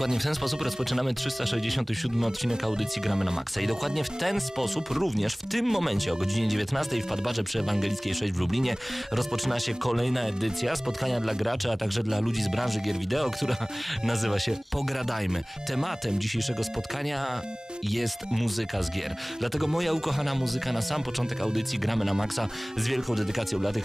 Dokładnie w ten sposób rozpoczynamy 367 odcinek audycji Gramy na Maxa. I dokładnie w ten sposób również w tym momencie o godzinie 19 w Padbarze przy Ewangelickiej 6 w Lublinie rozpoczyna się kolejna edycja spotkania dla graczy, a także dla ludzi z branży gier wideo, która nazywa się Pogradajmy. Tematem dzisiejszego spotkania jest muzyka z gier. Dlatego moja ukochana muzyka na sam początek audycji Gramy na Maxa z wielką dedykacją dla tych,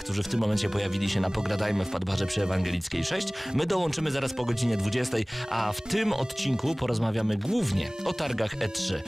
którzy w tym momencie pojawili się na Pogradajmy w Padbarze przy Ewangelickiej 6. My dołączymy zaraz po godzinie 20, a w tym odcinku porozmawiamy głównie o targach E3.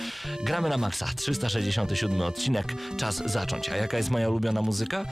Gramy na Maxa, 367 odcinek, czas zacząć. A jaka jest moja ulubiona muzyka?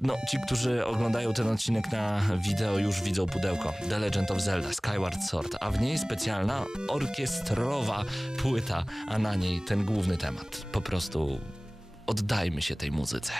No, ci, którzy oglądają ten odcinek na wideo już widzą pudełko The Legend of Zelda Skyward Sword, a w niej specjalna orkiestrowa płyta, a na niej ten główny temat. Po prostu oddajmy się tej muzyce.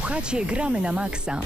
Słuchacie Gramy na Maxa.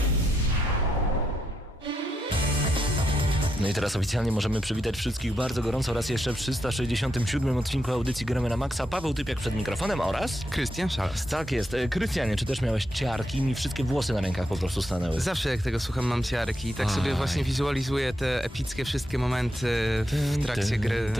No i teraz oficjalnie możemy przywitać wszystkich bardzo gorąco raz jeszcze w 367 odcinku audycji Gramy na Maxa. Paweł Typiak przed mikrofonem oraz... Krystian Szalast. Tak jest. E, Krystianie, czy też miałeś ciarki? Mi wszystkie włosy na rękach po prostu stanęły. Zawsze jak tego słucham mam ciarki i tak sobie Aj. właśnie wizualizuję te epickie wszystkie momenty w trakcie gry.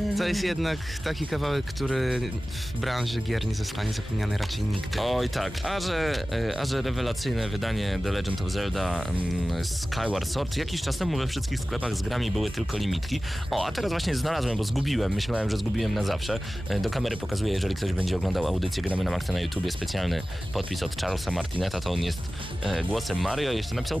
To jest jednak taki kawałek, który w branży gier nie zostanie zapomniany raczej nigdy. Oj tak, a że, e, a że rewelacyjne wydanie The Legend of Zelda mm, Skyward Sword jakiś czas temu we wszystkich sklepach z grami były tylko limitki. O, a teraz właśnie znalazłem, bo zgubiłem, myślałem, że zgubiłem na zawsze. E, Do kamery pokazuję, jeżeli ktoś będzie oglądał audycję Gramy na Maxa na YouTubie, specjalny podpis od Charlesa Martineta, to on jest e, głosem Mario, jeszcze napisał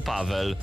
Paweł.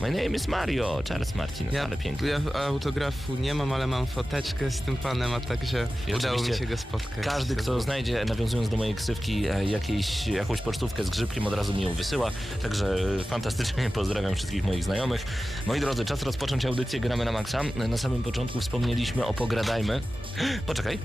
My name is Mario, Charles Martinet, Ja, ale pięknie. ja autografu nie mam, ale mam foteczkę z tym panem, a także I udało mi się go spotkać. Każdy, To kto znajdzie, nawiązując do mojej ksywki, e, jakiejś, jakąś pocztówkę z grzybkiem, od razu mi ją wysyła. Także e, fantastycznie pozdrawiam wszystkich moich znajomych. Moi drodzy, czas rozpocząć audycję Gramy na Maxa. Na samym początku wspomnieliśmy o Pogradajmy. Poczekaj.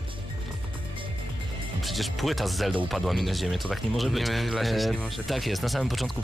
Przecież płyta z Zeldą upadła mi na ziemię, to tak nie może być. Nie leżeć nie może. Tak jest, na samym początku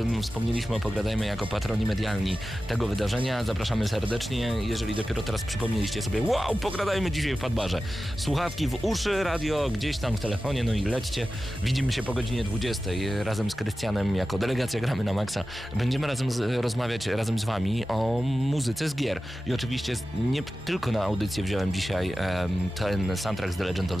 wspomnieliśmy o Pogradajmy jako patroni medialni tego wydarzenia. Zapraszamy serdecznie, jeżeli dopiero teraz przypomnieliście sobie, wow, pogradajmy dzisiaj w Padbarze. Słuchawki w uszy, radio gdzieś tam w telefonie, no i lećcie. Widzimy się po godzinie 20 razem z Krystianem jako delegacja Gramy na Maxa. Będziemy razem z, rozmawiać razem z wami o muzyce z gier. I oczywiście nie tylko na audycję wziąłem dzisiaj em, ten soundtrack z The Legend of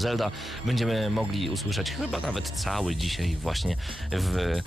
Zelda. Będziemy mogli usłyszeć chyba nawet cały dzisiaj właśnie w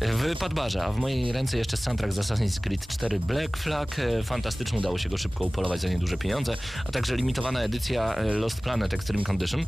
w Padbarze, a w mojej ręce jeszcze soundtrack z Assassin's Creed 4 Black Flag. E, Fantastycznie udało się go szybko upolować za nieduże pieniądze, a także limitowana edycja e, Lost Planet Extreme Condition.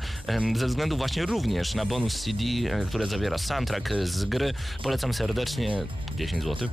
Ze względu właśnie również na bonus CD, e, które zawiera soundtrack z gry. Polecam serdecznie 10 zł.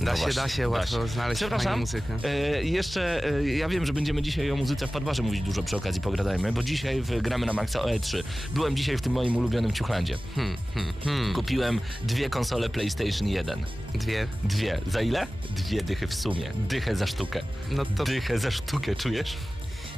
Da No się, właśnie, da się da łatwo się. znaleźć Przepraszam, muzykę. E, jeszcze, e, ja wiem, że będziemy dzisiaj o muzyce w Padbarze mówić dużo przy okazji, pogradajmy, bo dzisiaj w, gramy na Maxa o E3. Byłem dzisiaj w tym moim ulubionym ciuchlandzie. Hmm, hmm, hmm. Kupiłem dwie konsole PlayStation 1. Dwie. Dwie. Za ile? Dwie dychy w sumie. Dychę za sztukę. No to Dychę za sztukę, czujesz?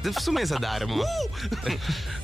To w sumie za darmo.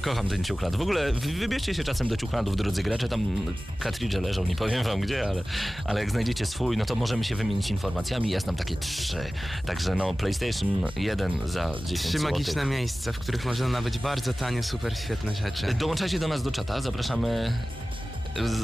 Kocham ten ciuchland. W ogóle wy- wybierzcie się czasem do ciuchlandów, drodzy gracze. Tam kartridże leżą, nie powiem wam gdzie, ale, ale jak znajdziecie swój, no to możemy się wymienić informacjami. Ja znam takie trzy. Także no, PlayStation 1 za 10 Trzy zł. magiczne miejsca, w których można nabyć bardzo tanie, super świetne rzeczy. Dołączajcie do nas do czata, zapraszamy.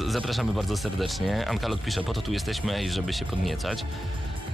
Zapraszamy bardzo serdecznie. Ankalog pisze, po to tu jesteśmy, i żeby się podniecać.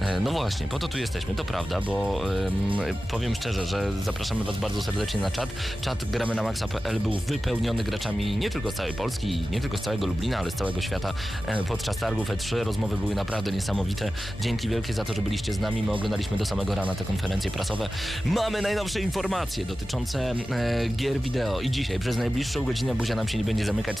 E, No właśnie, po to tu jesteśmy, to prawda, bo ym, powiem szczerze, że zapraszamy Was bardzo serdecznie na czat. Czat gramy na maxa.pl był wypełniony graczami nie tylko z całej Polski, nie tylko z całego Lublina, ale z całego świata. E, podczas targów E3 rozmowy były naprawdę niesamowite. Dzięki wielkie za to, że byliście z nami. My oglądaliśmy do samego rana te konferencje prasowe. Mamy najnowsze informacje dotyczące e, gier wideo i dzisiaj przez najbliższą godzinę buzia nam się nie będzie zamykać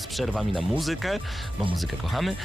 z przerwami na muzykę, bo muzykę kochamy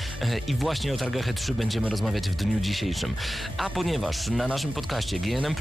i właśnie o targach E3 będziemy rozmawiać w dniu dzisiejszym. A ponieważ na naszym podcaście GNM+,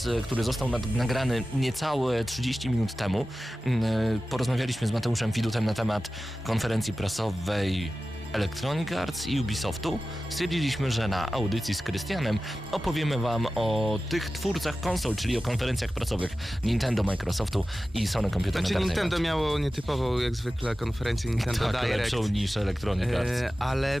e, który został nagrany niecałe 30 minut temu, m, e, porozmawialiśmy z Mateuszem Widutem na temat konferencji prasowej Electronic Arts i Ubisoftu, stwierdziliśmy, że na audycji z Krystianem opowiemy Wam o tych twórcach konsol, czyli o konferencjach pracowych Nintendo, Microsoftu i Sony Computer Znaczy. Nintendo miało nietypową jak zwykle konferencję Nintendo tak, Direct. lepszą niż Electronic Arts. E, ale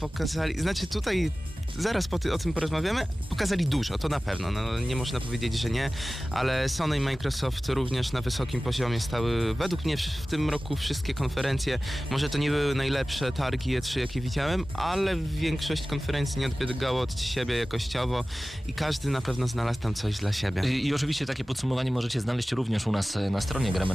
pokazali, znaczy tutaj zaraz po ty, o tym porozmawiamy, pokazali dużo, to na pewno, no, nie można powiedzieć, że nie, ale Sony i Microsoft również na wysokim poziomie stały, według mnie w, tym roku wszystkie konferencje, może to nie były najlepsze targi E3, jakie widziałem, ale większość konferencji nie odbiegało od siebie jakościowo i każdy na pewno znalazł tam coś dla siebie. I, I oczywiście takie podsumowanie możecie znaleźć również u nas e, na stronie gramy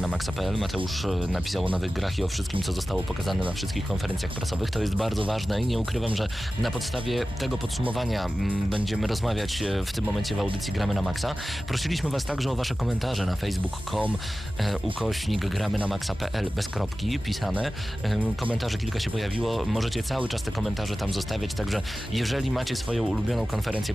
na maxa.pl. Mateusz e, napisał o nowych grach i o wszystkim, co zostało pokazane na wszystkich konferencjach prasowych. To jest bardzo ważne i nie ukrywam, że na podstawie tego podsumowania mm, będziemy rozmawiać e, w tym momencie w audycji Gramy na Maxa. Prosiliśmy Was także o Wasze komentarze na facebook.com e, ukośnik gramy na maxa.pl bez kropki pisane. E, komentarzy kilka się pojawiło. Możecie cały czas te komentarze tam zostawiać, także jeżeli macie swoją ulubioną konferencję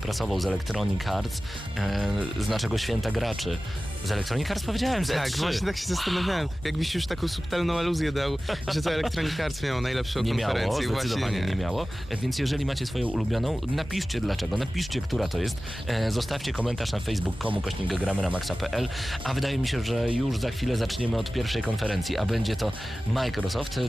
prasową z Electronic Arts, e, z naszego święta graczy, z Electronic Arts powiedziałem, z Tak, E3. właśnie tak się zastanawiałem. Jakbyś już taką subtelną aluzję dał, że to Electronic Arts miało najlepszą nie miało, konferencję. zdecydowanie Właśnie nie. miało. E, Więc jeżeli macie swoją ulubioną, napiszcie dlaczego, napiszcie, która to jest. E, zostawcie komentarz na facebook.com kośnik gramy na maxa.pl, a wydaje mi się, że już za chwilę zaczniemy od pierwszej konferencji, a będzie to Microsoft, e,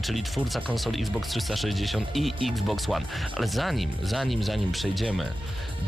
czyli twórca konsol Xbox 360 i Xbox One. Ale zanim, zanim, zanim przejdziemy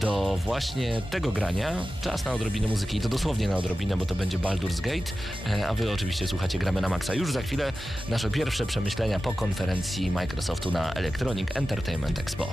do właśnie tego grania, czas na odrobinę muzyki i to dosłownie na odrobinę, bo to będzie Baldur's Gate, e, a wy oczywiście słuchacie Gramy na Maxa. Już za chwilę nasze pierwsze przemyślenia po konferencji Microsoftu na Electronic Entertainment Expo.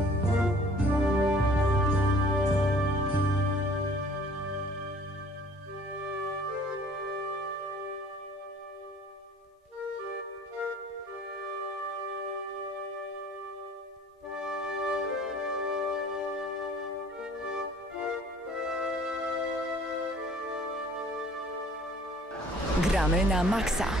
Gramy na maksa.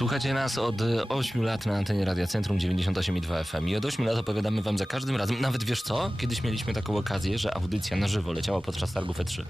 Słuchacie nas od 8 lat na antenie Radia Centrum 98,2 FM i od 8 lat opowiadamy wam za każdym razem, nawet wiesz co, kiedyś mieliśmy taką okazję, że audycja na żywo leciała podczas targów E3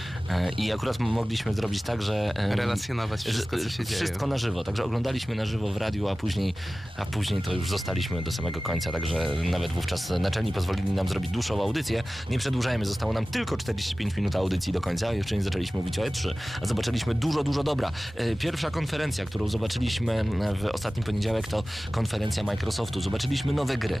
e, i akurat mogliśmy zrobić tak, że... e, Relacjonować wszystko, co się dzieje. Wszystko na żywo, także oglądaliśmy na żywo w radiu, a później, a później to już zostaliśmy do samego końca, także nawet wówczas naczelni pozwolili nam zrobić dłuższą audycję. Nie przedłużajmy, zostało nam tylko 45 minut audycji do końca, jeszcze nie zaczęliśmy mówić o E3, a zobaczyliśmy dużo, dużo dobra. E, Pierwsza konferencja, którą zobaczyliśmy w ostatni poniedziałek to konferencja Microsoftu. Zobaczyliśmy nowe gry.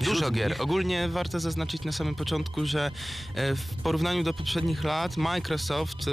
Dużo Wśród gier. nich- Ogólnie warto zaznaczyć na samym początku, że e, w porównaniu do poprzednich lat Microsoft e,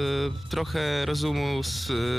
trochę rozumu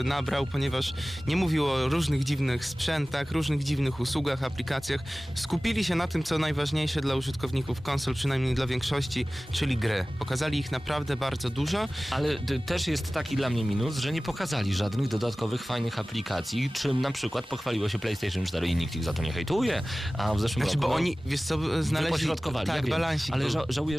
e, nabrał, ponieważ nie mówił o różnych dziwnych sprzętach, różnych dziwnych usługach, aplikacjach. Skupili się na tym, co najważniejsze dla użytkowników konsol, przynajmniej dla większości, czyli gry. Pokazali ich naprawdę bardzo dużo. Ale też jest taki dla mnie minus, że nie pokazali żadnych dodatkowych fajnych aplikacji, czym na przykład pochwaliło się PlayStation 4 i nikt ich za to nie hejtuje, a w zeszłym Znaczy, roku... bo oni, wiesz co, znaleźli... Tak, ja balansik ale ża- żałuję,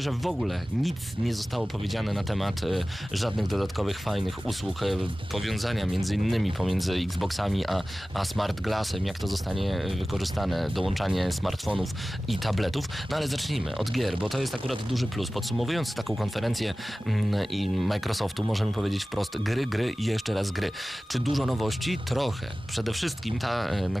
że w ogóle nic nie zostało powiedziane na temat e, żadnych dodatkowych fajnych usług, e, powiązania między innymi pomiędzy Xboxami a, a Smart Glassem, jak to zostanie e, wykorzystane, dołączanie smartfonów i tabletów. No ale zacznijmy od gier, bo to jest akurat duży plus. Podsumowując taką konferencję mm, i Microsoftu, możemy powiedzieć wprost gry, gry i jeszcze raz gry. Czy dużo nowości? Trochę. Przede wszystkim ta, e, na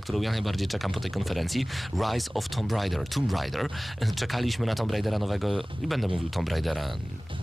którą ja najbardziej czekam po tej konferencji, Rise of Tomb Raider, Tomb Raider. Czekaliśmy na Tomb Raidera nowego i będę mówił Tomb Raidera.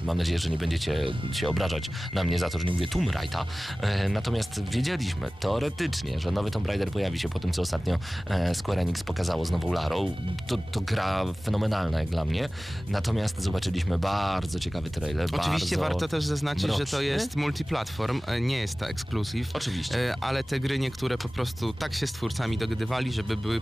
Mam nadzieję, że nie będziecie się obrażać na mnie za to, że nie mówię Tomb Raida. E, Natomiast wiedzieliśmy teoretycznie, że nowy Tomb Raider pojawi się po tym, co ostatnio e, Square Enix pokazało z nową Larą. To, to gra fenomenalna jak dla mnie. Natomiast zobaczyliśmy bardzo ciekawy trailer. Oczywiście warto też zaznaczyć, że to mroczny. jest multiplatform, nie jest to ekskluzyw. Oczywiście. Ale te gry niektóre po prostu tak się z twórcami dogadywali, żeby były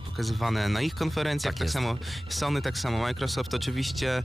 pokazywane na ich konferencjach. Tak Tak, samo Sony, tak samo Microsoft. Oczywiście e,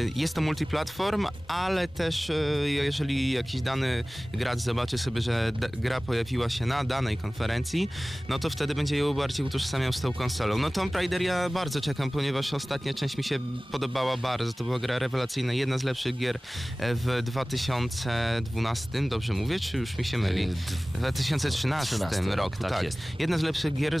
jest to multiplatform, ale też e, jeżeli jakiś dany gracz zobaczy sobie, że gra pojawiła się na danej konferencji, no to wtedy będzie ją bardziej utożsamiał z tą konsolą. No Tomb Raider ja bardzo czekam, ponieważ ostatnia część mi się podobała bardzo. To była gra rewelacyjna, jedna z lepszych gier e, w 2012, dobrze mówię, czy już mi się myli? W 2013 13 roku, tak tak. jest. Jedna z lepszych gier,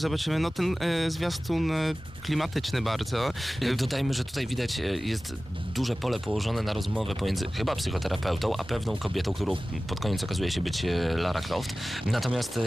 zobaczymy, no ten e, zwiastun e, klimatyczny bardzo. E, Dodajmy, że tutaj widać, y, jest duże pole położone na rozmowę pomiędzy chyba psychoterapeutą, a pewną kobietą, którą pod koniec okazuje się być Lara Croft. Natomiast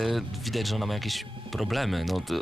widać, że ona ma jakieś problemy. No, to,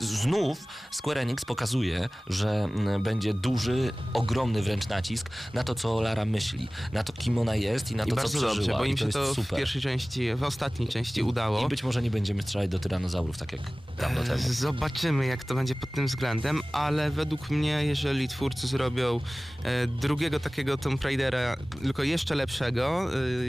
znów Square Enix pokazuje, że mm, będzie duży, ogromny wręcz nacisk na to, co Lara myśli, na to, kim ona jest i na I to, co przeżyła. dobrze, bo I im się jest to w super. pierwszej części, w ostatniej części udało. I być może nie będziemy strzelać do tyranozaurów, tak jak dawno temu. Zobaczymy, jak to będzie pod tym względem, ale według mnie, jeżeli twórcy zrobią e, drugiego takiego Tomb Raidera, tylko jeszcze lepszego, e,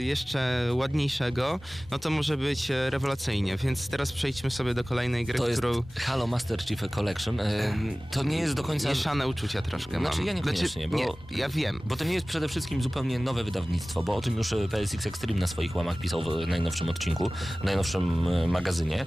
jeszcze ładniejszego, no to może być e, rewelacyjnie. Więc teraz przejdźmy sobie do kolejnej gry, To jest którą Halo Master Chief Collection. To nie jest do końca... mieszane uczucia troszkę Znaczy mam. ja niekoniecznie, bo- nie, ja wiem. Bo to nie jest przede wszystkim zupełnie nowe wydawnictwo, bo o tym już e, PSX Extreme na swoich łamach pisał w najnowszym odcinku, w najnowszym e, magazynie.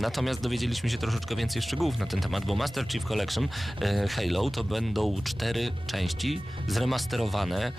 Natomiast dowiedzieliśmy się troszeczkę więcej szczegółów na ten temat, bo Master Chief Collection e, Halo to będą cztery części zremasterowane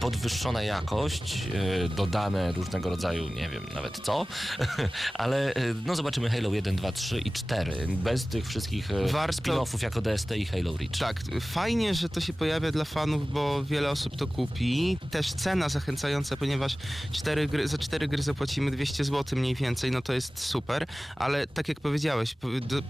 podwyższona jakość, e, dodane różnego rodzaju, nie wiem nawet co, ale e, no zobaczymy Halo 1, 2, 3 i 4, bez tych wszystkich e, Warto- spin-offów jako DST i Halo Reach. Tak, fajnie, że to się pojawia dla fanów, bo wiele osób to kupi. Też cena zachęcająca, ponieważ cztery gry, za cztery gry zapłacimy 200 zł mniej więcej, no to jest super, ale tak jak powiedziałeś,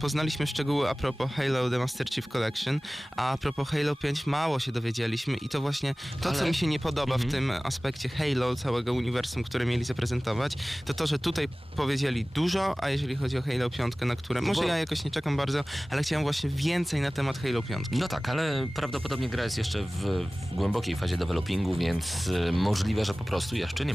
poznaliśmy szczegóły a propos Halo The Master Chief Collection, a a propos Halo 5 mało się dowiedzieliśmy i to właśnie to, co Ale- mi się nie podoba Mhm. w tym aspekcie Halo, całego uniwersum, które mieli zaprezentować, to to, że tutaj powiedzieli dużo, a jeżeli chodzi o Halo 5, na które może bo- ja jakoś nie czekam bardzo, ale chciałem właśnie więcej na temat Halo 5. No tak, ale prawdopodobnie gra jest jeszcze w, w głębokiej fazie developingu, więc y, możliwe, że po prostu jeszcze nie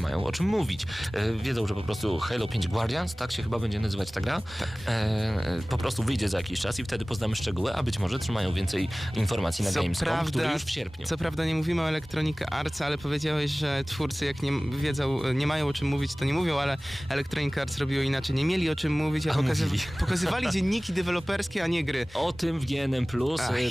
mają o czym mówić. Y, wiedzą, że po prostu Halo 5 Guardians, tak się chyba będzie nazywać ta gra, e, e, po prostu wyjdzie za jakiś czas i wtedy poznamy szczegóły, a być może trzymają więcej informacji na Co Gamescom, prawda- który już w sierpniu. Co prawda nie mówimy o Electronic Arts, ale powiedziałeś, że twórcy jak nie wiedzą, nie mają o czym mówić, to nie mówią, ale Electronic Arts robiło inaczej. Nie mieli o czym mówić, a, A pokazy- pokazywali dzienniki deweloperskie, a nie gry. O tym w GNM+, Ach. y,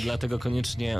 dlatego koniecznie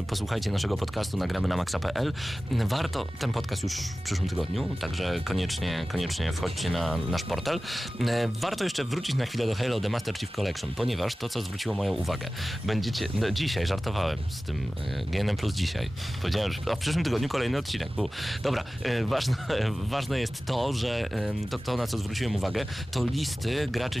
y, posłuchajcie naszego podcastu, nagramy na maxa.pl. Warto, ten podcast już w przyszłym tygodniu, także koniecznie, koniecznie wchodźcie na nasz portal. E, Warto jeszcze wrócić na chwilę do Halo The Master Chief Collection, ponieważ to, co zwróciło moją uwagę, będziecie, no dzisiaj żartowałem z tym y, GNM Plus dzisiaj. Powiedziałem, że a w przyszłym tygodniu kolejny odcinek. był. Dobra, e, ważne, ważne jest to, że to, to, na co zwróciłem uwagę, to listy graczy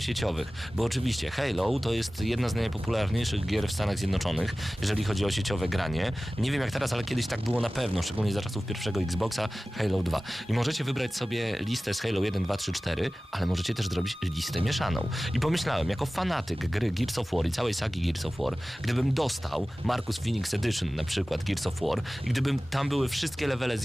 sieciowych, bo oczywiście Halo to jest jedna z najpopularniejszych gier w Stanach Zjednoczonych, jeżeli chodzi o sieciowe granie. Nie wiem jak teraz, ale kiedyś tak było na pewno, szczególnie za czasów pierwszego Xboxa, Halo 2. I możecie wybrać sobie listę z Halo 1, 2, 3, 4, ale możecie też zrobić listę mieszaną. I pomyślałem, jako fanatyk gry Gears of War i całej sagi Gears of War, gdybym dostał Marcus Phoenix Edition, na przykład Gears of War, i gdybym tam były wszystkie levele z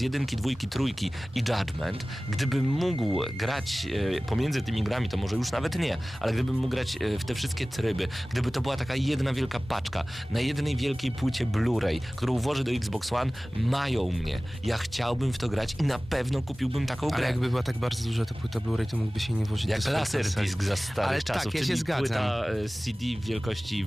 jedynki, dwójki, trójki i Judgment, gdybym mógł grać e, pomiędzy tymi grami, to może już nawet nie, ale gdybym mógł grać e, w te wszystkie tryby, gdyby to była taka jedna wielka paczka na jednej wielkiej płycie Blu-ray, którą włożę do Xbox One, mają mnie. Ja chciałbym w to grać i na pewno kupiłbym taką Ale grę. jakby była tak bardzo duża ta płyta Blu-ray, to mógłby się nie włożyć Jak do Laserdisc konsoli. za starych Ale czasów, tak, ja się zgadzam. płyta e, CD wielkości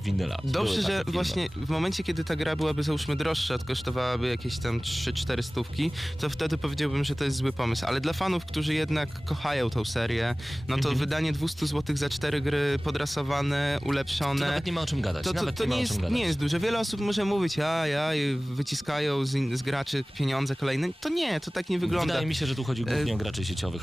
winyla. Dobrze, że filmy. właśnie w momencie, kiedy ta gra byłaby załóżmy droższa, to kosztowałaby jakieś tam 3-4 stówki, to wtedy powiedziałbym, że to jest zły pomysł. Ale dla fanów, którzy jednak kochają tą serię, no to Mhm. wydanie 200 zł za 4 gry podrasowane, To ulepszone. nawet nie ma o czym gadać. To, to, nawet to nie ma nie, jest, gadać. nie jest duże. Wiele osób może mówić, a ja wyciskają z, z graczy pieniądze kolejne. To nie, to tak nie wygląda. Wydaje mi się, że tu chodzi głównie E, o graczy sieciowych,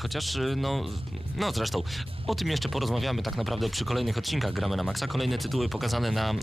chociaż y, no, no zresztą o tym jeszcze porozmawiamy tak naprawdę przy kolejnych odcinkach Gramy na Maxa. Kolejne tytuły pokazane na e,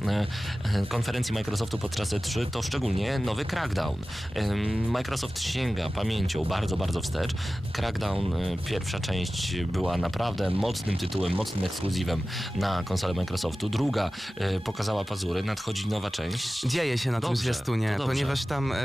e, konferencji Microsoftu podczas E3 to szczególnie nowy Crackdown. Ym, Microsoft sięga pamięcią bardzo, bardzo wstecz. Crackdown, y, pierwsza część była naprawdę mocnym tytułem, mocnym ekskluzywem na konsolę Microsoftu. Druga y, pokazała pazury, nadchodzi nowa część. Dzieje się na Dobrze, tym zwiastunie, ponieważ tam e,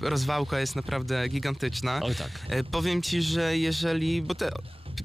rozwałka jest naprawdę gigantyczna. Oj tak. Powiem ci, że jeżeli. Bo te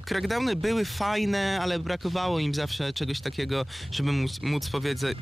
crackdowny były fajne, ale brakowało im zawsze czegoś takiego, żeby móc, móc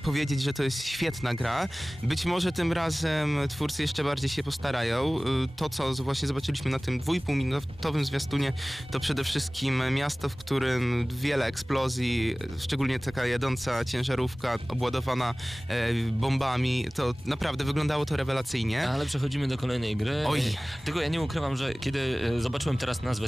powiedzieć, że to jest świetna gra. Być może tym razem twórcy jeszcze bardziej się postarają. Y, To, co właśnie zobaczyliśmy na tym dwójpółminutowym zwiastunie, to przede wszystkim miasto, w którym wiele eksplozji, szczególnie taka jadąca ciężarówka obładowana e, bombami, to naprawdę wyglądało to rewelacyjnie. Ale przechodzimy do kolejnej gry. Oj. E, Tylko ja nie ukrywam, że kiedy e, zobaczyłem teraz nazwę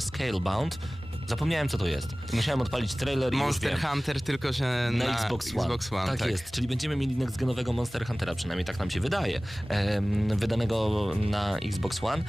Scalebound, zapomniałem co to jest. Musiałem odpalić trailer i Monster. Hunter, tylko że Na, na, Xbox One. Xbox One tak, jest. Czyli będziemy mieli nextgenowego Monster Huntera, przynajmniej tak nam się wydaje, em, wydanego na Xbox One.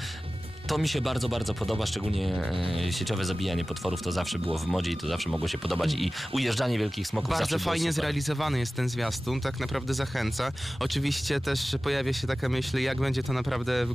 To mi się bardzo, bardzo podoba, szczególnie e, sieciowe zabijanie potworów to zawsze było w modzie i to zawsze mogło się podobać i ujeżdżanie wielkich smoków zawsze Bardzo fajnie zrealizowany jest ten zwiastun, tak naprawdę zachęca. Oczywiście też pojawia się taka myśl, jak będzie to naprawdę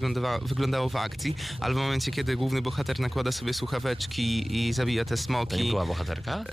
wyglądało w akcji, ale w momencie, kiedy główny bohater nakłada sobie słuchaweczki i zabija te To nie smoki... była bohaterka? E,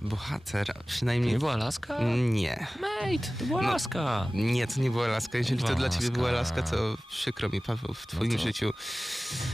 bohater, To przynajmniej... nie była laska? Nie. Mate, to była No. laska. Nie, to nie była laska. Jeżeli to dla ciebie była laska, to przykro mi, Paweł, w twoim No to- życiu.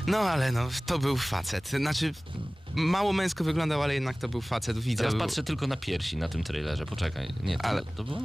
No ale no, to był facet. Znaczy, mało męsko wyglądał, ale jednak to był facet. Widzę. Teraz patrzę tylko na piersi na tym trailerze, poczekaj. Nie, to, Ale- to było?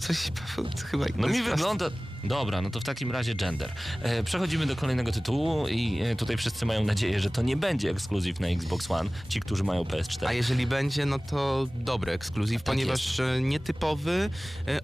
Coś, Paweł, to chyba... No mi jest wygląda... Dobra, no to w takim razie gender. E, przechodzimy do kolejnego tytułu i e, tutaj wszyscy mają nadzieję, że to nie będzie ekskluzyw na Xbox One, ci, którzy mają PS4. A jeżeli będzie, no to dobry ekskluzyw, Tak ponieważ e, nietypowy,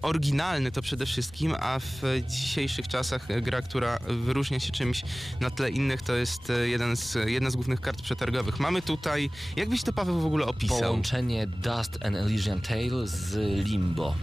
oryginalny to przede wszystkim, a w dzisiejszych czasach gra, która wyróżnia się czymś na tle innych, to jest jeden z, jedna z głównych kart przetargowych. Mamy tutaj, jakbyś to Paweł w ogóle opisał? Połączenie Dust and Elysian Tale z Limbo.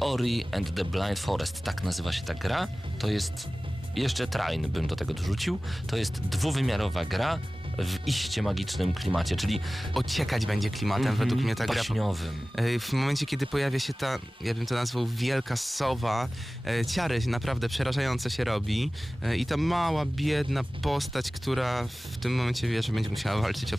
Ori and the Blind Forest, tak nazywa się ta gra. To jest, jeszcze Train bym do tego dorzucił, to jest dwuwymiarowa gra w iście magicznym klimacie, czyli Ociekać będzie klimatem, mhm, według mnie ta baśniowym. W momencie, kiedy pojawia się ta, ja bym to nazwał wielka sowa, e, ciary naprawdę przerażające się robi e, i ta mała, biedna postać, która w tym momencie wie, że będzie musiała walczyć o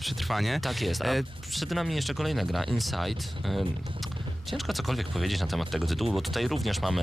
przetrwanie. Tak jest, a E, przed nami jeszcze kolejna gra, Inside. Ciężko cokolwiek powiedzieć na temat tego tytułu, bo tutaj również mamy.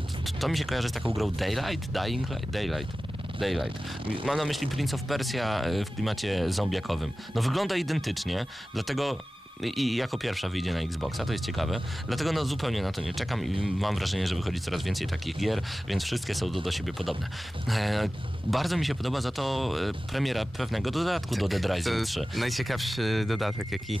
y, t- To mi się kojarzy z taką grą Daylight, Dying Light, Daylight. Daylight. Mam na myśli Prince of Persia y, w klimacie zombiakowym. No wygląda identycznie, dlatego i jako pierwsza wyjdzie na Xboxa, to jest ciekawe. Dlatego no zupełnie na to nie czekam i mam wrażenie, że wychodzi coraz więcej takich gier, więc wszystkie są do, do siebie podobne. E, bardzo mi się podoba za to e, premiera pewnego dodatku do Dead Rising jest 3. najciekawszy dodatek, jaki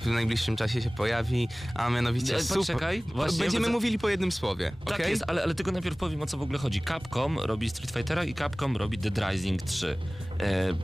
w najbliższym czasie się pojawi, a mianowicie E, poczekaj, właśnie, Będziemy mówili po jednym słowie, Tak okej? jest, ale, ale tylko najpierw powiem o co w ogóle chodzi. Capcom robi Street Fightera i Capcom robi Dead Rising 3. E,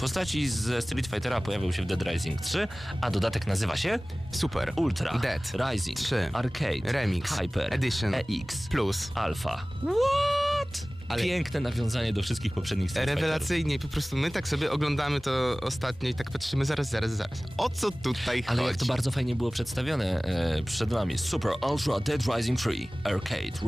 postaci ze Street Fightera pojawią się w Dead Rising 3, a dodatek nazywa się Super. Ultra, Dead. Rising, 3, Arcade, Remix, Hyper, Edition, EX, Plus. Alpha. What? Ale- Piękne nawiązanie do wszystkich poprzednich Street. Rewelacyjnie, po prostu my tak sobie oglądamy to ostatnio i tak patrzymy, zaraz, zaraz, zaraz. O co tutaj Ale chodzi? jak to bardzo fajnie było przedstawione e, przed nami. Super Ultra Dead Rising 3, Arcade,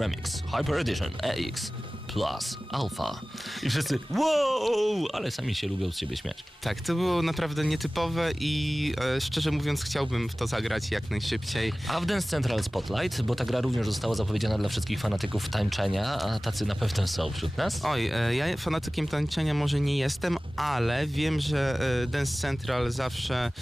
Remix, Hyper Edition, EX, Plus, Alpha. I wszyscy wow, ale sami się lubią z siebie śmiać. Tak, to było naprawdę nietypowe i e, szczerze mówiąc chciałbym w to zagrać jak najszybciej. A w Dance Central Spotlight, bo ta gra również została zapowiedziana dla wszystkich fanatyków tańczenia, a tacy na pewno są wśród nas. Oj, e, ja fanatykiem tańczenia może nie jestem, ale wiem, że e, Dance Central zawsze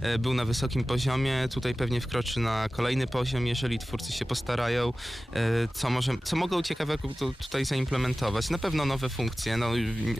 e, był na wysokim poziomie. Tutaj pewnie wkroczy na kolejny poziom, jeżeli twórcy się postarają. E, Co, może, co mogą ciekawego tu, tutaj zaimplementować? Na pewno nowe funkcje, no,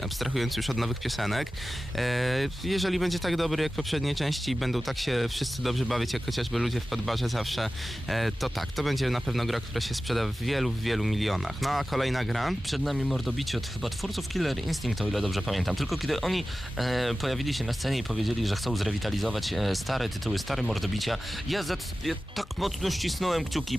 abstrahując już od nowych piosenek. E, Jeżeli będzie tak dobry jak poprzednie części i będą tak się wszyscy dobrze bawić, jak chociażby ludzie w podbarze zawsze, e, to tak, to będzie na pewno gra, która się sprzeda w wielu, w wielu milionach. No a kolejna gra? Przed nami mordobicie od chyba twórców Killer Instinct, o ile dobrze pamiętam. Tylko kiedy oni e, pojawili się na scenie i powiedzieli, że chcą zrewitalizować stare tytuły, stare mordobicia, ja, za, ja tak mocno ścisnąłem kciuki i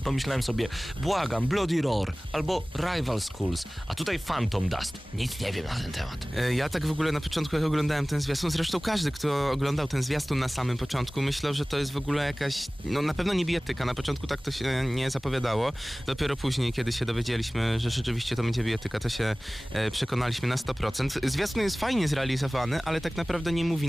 pomyślałem sobie, błagam, Bloody Roar albo Rival Schools, a tutaj Phantom Dust. Nic nie wiem na ten temat. E, Ja tak w ogóle na początku, jak oglądałem ten zwiastun, zresztą każdy, kto oglądał ten zwiastun na samym początku, myślał, że to jest w ogóle jakaś, no na pewno nie bijatyka, na początku tak to się nie zapowiadało. Dopiero później, kiedy się dowiedzieliśmy, że rzeczywiście to będzie bijatyka, to się e, przekonaliśmy na 100%. Zwiastun jest fajnie zrealizowany, ale tak naprawdę nie mówi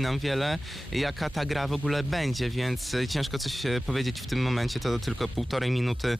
nam wiele, jaka ta gra w ogóle będzie, więc e, ciężko coś powiedzieć w tym momencie, to tylko półtorej minuty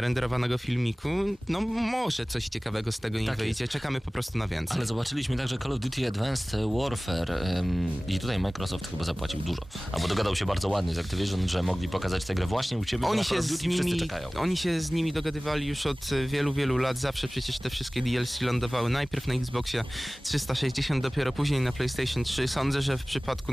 renderowanego filmiku. No może coś ciekawego z tego nie Tak wyjdzie, czekamy po prostu na więcej. Ale zobaczyliśmy także Call of Duty Advanced Warfare em, i tutaj Microsoft chyba zapłacił dużo. Albo dogadał się bardzo ładnie z Activision, że mogli pokazać tę grę właśnie u ciebie, Oni na się, Call of z Duty wszyscy nimi, czekają. oni się z nimi dogadywali już od wielu, wielu lat. Zawsze przecież te wszystkie DLC lądowały najpierw na Xboxie 360, dopiero później na PlayStation 3. Sądzę, że w przypadku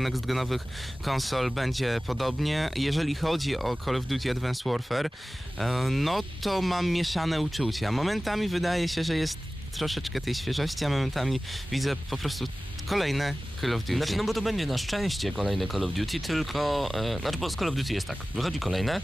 next-genowych konsol będzie podobnie. Jeżeli chodzi o Call of Duty Advanced Warfare, e, no to mam mieszane uczucia. Momentami wydaje się, że jest troszeczkę tej świeżości, a momentami widzę po prostu kolejne Call of Duty. Znaczy, no bo to będzie na szczęście kolejny Call of Duty, tylko... E, znaczy, bo z Call of Duty jest tak, wychodzi kolejne,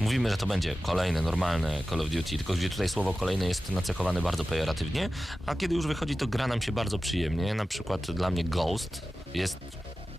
mówimy, że to będzie kolejne, normalne Call of Duty, tylko gdzie tutaj słowo kolejne jest nacechowane bardzo pejoratywnie, a kiedy już wychodzi, to gra nam się bardzo przyjemnie. Na przykład dla mnie Ghost jest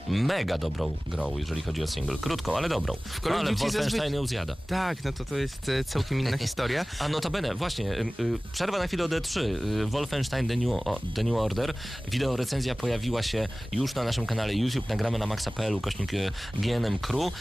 mega dobrą grą, jeżeli chodzi o single. Krótką, ale dobrą. Call No, ale Wolfenstein zazwy- ją zjada. Tak, no to to jest e, całkiem inna historia. A notabene, właśnie, y, y, przerwa na chwilę o D3. Y, Wolfenstein The New, o, The New Order. Wideo recenzja pojawiła się już na naszym kanale YouTube. Nagramy na maxa.pl kośnik GNM Crew.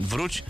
Wróć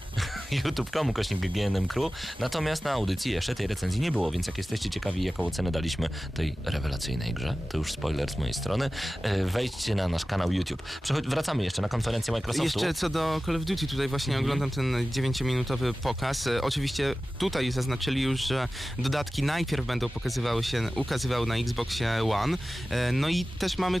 youtube.com kośnik GNM Crew. Natomiast na audycji jeszcze tej recenzji nie było, więc jak jesteście ciekawi, jaką ocenę daliśmy tej rewelacyjnej grze, to już spoiler z mojej strony, e, wejdźcie na nasz kanał YouTube. Przechodź, wracamy jeszcze na konferencję Microsoftu. Jeszcze co do Call of Duty, tutaj właśnie Mhm. oglądam ten 9-minutowy pokaz. E, Oczywiście tutaj zaznaczyli już, że dodatki najpierw będą pokazywały się, ukazywały na Xboxie One. E, No i też mamy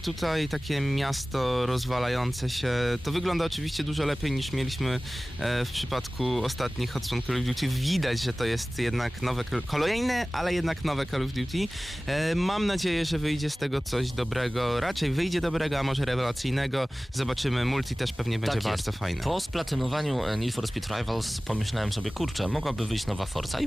tutaj takie miasto rozwalające się. To wygląda oczywiście dużo lepiej niż mieliśmy w przypadku ostatnich odsłon Call of Duty. Widać, że to jest jednak nowe, kolejne, ale jednak nowe Call of Duty. E, Mam nadzieję, że wyjdzie z tego coś dobrego. Raczej wyjdzie dobrego, a może rewelacyjnego. Zobaczymy. Multi też pewnie będzie Tak bardzo fajne. Po splatynowaniu e, Need for Speed Rivals pomyślałem sobie, kurczę, mogłaby wyjść nowa Forza i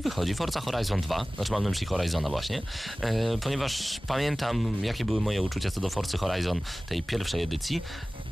wychodzi Forza Horizon 2, znaczy mam na myśli Horizona właśnie, e, ponieważ pamiętam jakie były moje uczucia co do Forcy Horizon tej pierwszej edycji.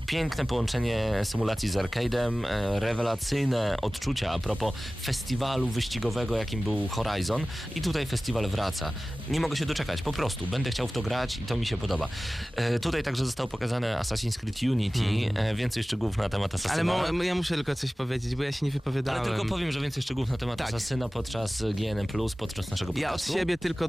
Piękne połączenie symulacji z arcade'em, rewelacyjne odczucia a propos festiwalu wyścigowego, jakim był Horizon i tutaj festiwal wraca. Nie mogę się doczekać, po prostu. Będę chciał w to grać i to mi się podoba. E, tutaj także zostało pokazane Assassin's Creed Unity, e, więcej szczegółów na temat Assassina. Ale mo, ja muszę tylko coś powiedzieć, bo ja się nie wypowiadałem. Ale tylko powiem, że więcej szczegółów na temat Tak. Asasyna podczas GNM+, podczas naszego Ja od podcastu. siebie tylko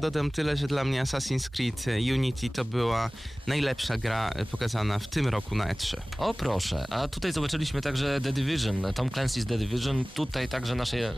dodam tyle, że dla mnie Assassin's Creed e, Unity to była najlepsza gra e, pokazana w tym roku na E E3. O proszę, a tutaj zobaczyliśmy także The Division, Tom Clancy's The Division. Tutaj także nasze e,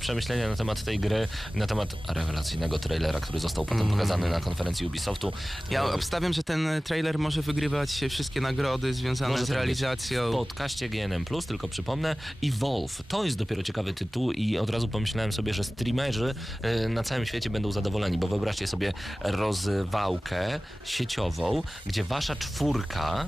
przemyślenia na temat tej gry, na temat rewelacyjnego trailera, który został potem pokazany na konferencji Ubisoftu. Ja E, obstawiam, że ten trailer może wygrywać wszystkie nagrody związane Może z tak realizacją. w podcaście GNM+, tylko przypomnę, i Wolf. To jest dopiero ciekawy tytuł i od razu pomyślałem sobie, że streamerzy e, na całym świecie będą zadowoleni, bo wyobraźcie sobie rozwałkę sieciową, gdzie wasza czwórka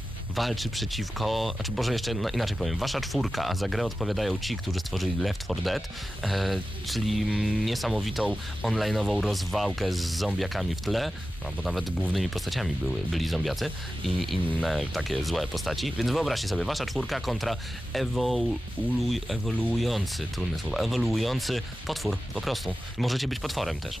walczy przeciwko, znaczy może jeszcze no inaczej powiem, wasza czwórka, a za grę odpowiadają ci, którzy stworzyli Left 4 Dead, e, czyli niesamowitą online'ową rozwałkę z zombiakami w tle, no, bo nawet głównymi postaciami były, byli zombiacy i inne takie złe postaci, więc wyobraźcie sobie, wasza czwórka kontra ewoluuj, ewoluujący, trudne słowo, ewoluujący potwór, po prostu. Możecie być potworem też.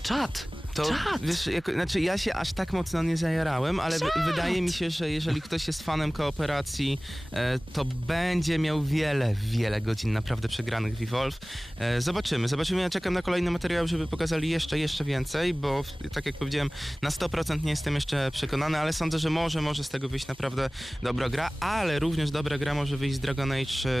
Czad! To Czad! wiesz, jako, znaczy ja się aż tak mocno nie zajarałem, ale wy, wydaje mi się, że jeżeli ktoś jest fanem kooperacji, e, to będzie miał wiele, wiele godzin naprawdę przegranych w Evolve. E, zobaczymy, zobaczymy. Ja czekam na kolejny materiał, żeby pokazali jeszcze, jeszcze więcej, bo w, tak jak powiedziałem, na 100% nie jestem jeszcze przekonany, ale sądzę, że może, może z tego wyjść naprawdę dobra gra, ale również dobra gra może wyjść z Dragon Age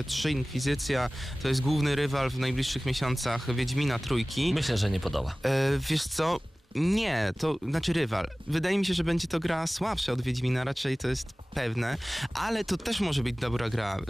e, 3 Inkwizycja. To jest główny rywal w najbliższych miesiącach Wiedźmina Trójki. Myślę, że nie podoła. E, wiesz co? Nie, to znaczy rywal. Wydaje mi się, że będzie to gra słabsza od Wiedźmina, raczej to jest pewne, ale to też może być dobra gra. E,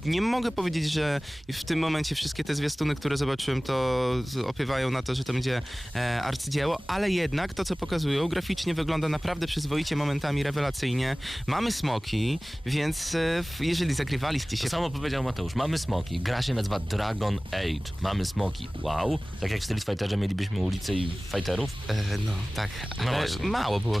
nie mogę powiedzieć, że w tym momencie wszystkie te zwiastuny, które zobaczyłem, to opiewają na to, że to będzie e, arcydzieło, ale jednak to, co pokazują, graficznie wygląda naprawdę przyzwoicie, momentami rewelacyjnie. Mamy smoki, więc e, jeżeli zagrywaliście się To samo powiedział Mateusz. Mamy smoki. Gra się nazywa Dragon Age. Mamy smoki. Wow. Tak jak w Street Fighterze mielibyśmy ulice i fighterów. E, no tak, No mało było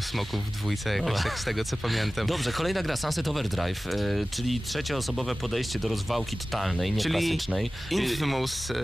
smoków w dwójce jakoś No. tak z tego co pamiętam. Dobrze, kolejna gra Sunset Overdrive, e, czyli trzecioosobowe podejście do rozwałki totalnej, nie Czyli klasycznej. Infamous, e,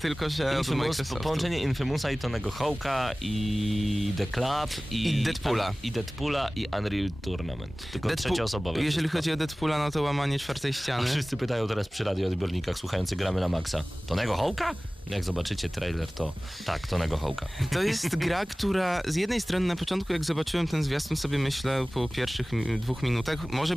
tylko że Infamous, połączenie Infamousa i Tonego Hawka i The Club i, I Deadpoola. i Deadpoola i Unreal Tournament. Tylko Deadpool- trzecioosobowe. Jeżeli wszystko. chodzi o Deadpoola, no to łamanie czwartej A ściany. wszyscy pytają teraz przy radioodbiornikach słuchający gramy na maksa. Tonego Hawka? Jak zobaczycie trailer, to tak, Tonego Hawka. To jest gra, która z jednej strony na początku, jak zobaczyłem ten zwiastun, sobie myślę po pierwszych dwóch minutach, może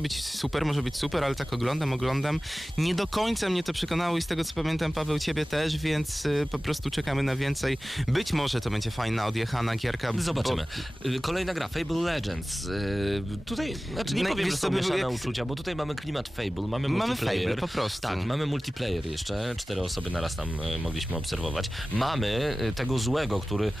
być super, może być super, ale tak oglądam, oglądam. Nie do końca mnie to przekonało i z tego co pamiętam, Paweł, ciebie też, więc y, po prostu czekamy na więcej. Być może to będzie fajna, odjechana gierka. bo- Zobaczymy. Y, Kolejna gra, Fable Legends. Y, Tutaj, znaczy nie No powiem, że są mieszane jak- uczucia, bo tutaj mamy klimat Fable, mamy Mamy multiplayer. Fable, po prostu. Tak, mamy multiplayer jeszcze. Cztery osoby naraz tam mogliśmy obserwować. Mamy y, tego złego, który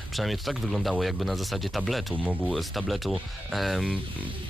przynajmniej to tak wyglądało, jakby na zasadzie tabletu. Mógł z tabletu em,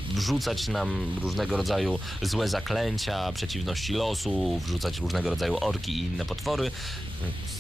wrzucać nam różnego rodzaju złe zaklęcia, przeciwności losu, wrzucać różnego rodzaju orki i inne potwory.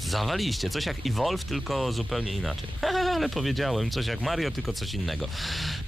Zawaliście. Coś jak Evolve, tylko zupełnie inaczej. ale powiedziałem, coś jak Mario, tylko coś innego.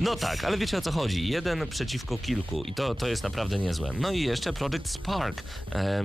No tak, ale wiecie o co chodzi. Jeden przeciwko kilku i to, to jest naprawdę niezłe. No i jeszcze Project Spark. E,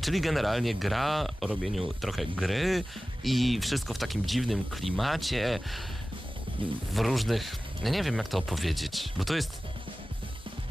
Czyli generalnie gra o robieniu trochę gry i wszystko w takim dziwnym klimacie, w różnych. Ja nie wiem, jak to opowiedzieć, bo to jest.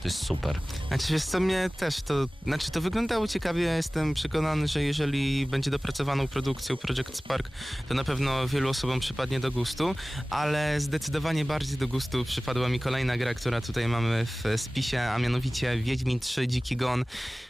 To jest super. Znaczy wiesz co, mnie też to, znaczy to wyglądało ciekawie, jestem przekonany, że jeżeli będzie dopracowaną produkcją Project Spark, to na pewno wielu osobom przypadnie do gustu, ale zdecydowanie bardziej do gustu przypadła mi kolejna gra, która tutaj mamy w spisie, a mianowicie Wiedźmin 3 Dziki Gon,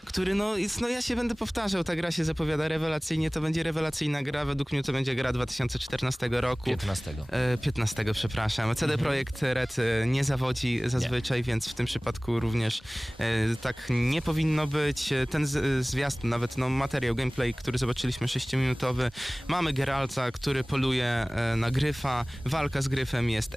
który no, jest, no ja się będę powtarzał, ta gra się zapowiada rewelacyjnie, to będzie rewelacyjna gra, według mnie to będzie gra 2014 roku. 15. E, 15, przepraszam. CD Projekt Red e, nie zawodzi zazwyczaj, więc w tym przypadku również e, tak nie powinno być. Ten z, zwiastun, nawet no, materiał, gameplay, który zobaczyliśmy 6-minutowy. Mamy Geralta, który poluje e, na gryfa. Walka z gryfem jest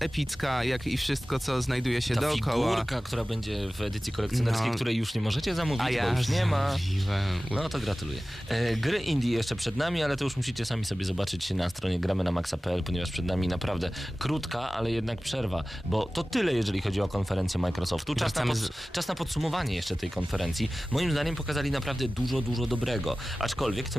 epicka, jak i wszystko, co znajduje się Ta dookoła. figurka, która będzie w edycji kolekcjonerskiej, No. której już nie możecie zamówić, A ja bo już nie ma. zamówiłem. No to gratuluję. E, gry indie jeszcze przed nami, ale to już musicie sami sobie zobaczyć na stronie gramy na maxa.pl, ponieważ przed nami naprawdę krótka, ale jednak przerwa, bo to tyle, jeżeli chodzi o konferencję Microsoftu. Czas na, pod, czas na podsumowanie jeszcze tej konferencji. Moim zdaniem pokazali naprawdę dużo, dużo dobrego. Aczkolwiek to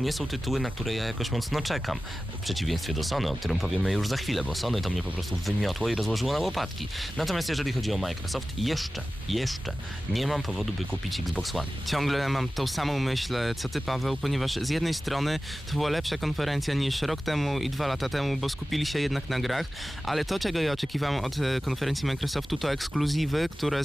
nie są tytuły, na które ja jakoś mocno czekam. W przeciwieństwie do Sony, o którym powiemy już za chwilę, bo Sony to mnie po prostu wymiotło i rozłożyło na łopatki. Natomiast jeżeli chodzi o Microsoft, jeszcze, jeszcze nie mam powodu, by kupić Xbox One. Ciągle mam tą samą myśl, co ty Paweł, ponieważ z jednej strony to była lepsza konferencja niż rok temu i dwa lata temu, bo skupili się jednak na grach, ale to, czego ja oczekiwałem od e, konferencji Microsoftu, to ekskluzywy, które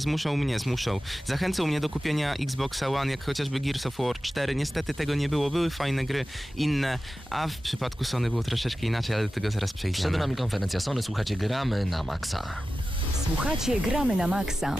zmuszą mnie, zmuszą, zachęcą mnie do kupienia Xboxa One, jak chociażby Gears of War 4. Niestety tego nie było, były fajne gry, inne, a w przypadku Sony było troszeczkę inaczej, ale do tego zaraz Przed przejdziemy. nami konferencja Sony, słuchacie, gramy na maksa. Słuchacie Gramy na Maxa.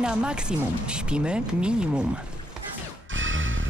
Na maksimum. Śpimy minimum.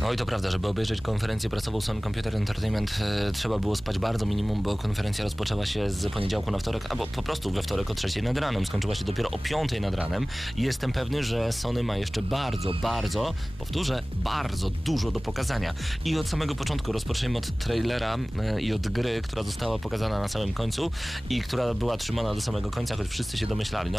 No i to prawda, żeby obejrzeć konferencję prasową Sony Computer Entertainment e, trzeba było spać bardzo minimum, bo konferencja rozpoczęła się z poniedziałku na wtorek, albo po prostu we wtorek o trzeciej nad ranem. Skończyła się dopiero o piątej nad ranem i jestem pewny, że Sony ma jeszcze bardzo, bardzo, powtórzę, bardzo dużo do pokazania. I od samego początku rozpoczniemy od trailera e, i od gry, która została pokazana na samym końcu i która była trzymana do samego końca, choć wszyscy się domyślali. No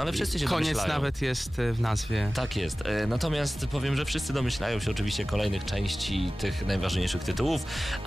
ale wszyscy się Koniec domyślają. nawet jest e, w nazwie. Tak jest. E, Natomiast powiem, że wszyscy domyślają się oczywiście kolejnych części tych najważniejszych tytułów.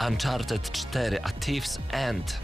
Uncharted 4, A Thief's End.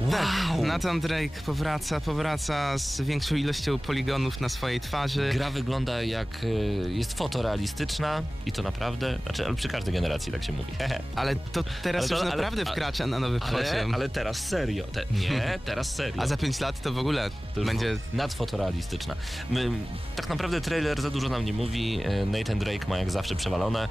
Wow! Tak, Nathan Drake powraca, powraca z większą ilością poligonów na swojej twarzy. Gra wygląda jak... e, jest fotorealistyczna i to naprawdę... Znaczy, ale przy każdej generacji tak się mówi. Ale to teraz Ale to- już naprawdę ale- wkracza na nowy Ale, poziom. ale teraz serio. Te, nie, teraz serio. A za 5 lat to w ogóle To będzie... nadfotorealistyczna. My, tak naprawdę trailer za dużo nam nie mówi. E, Nathan Drake ma jak zawsze przewalone.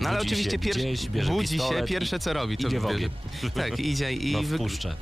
No ale Budzi się oczywiście pier... gdzieś, budzi się, pierwsze co robi. To idzie w ogień. Tak, idzie i... No, wpuszczę.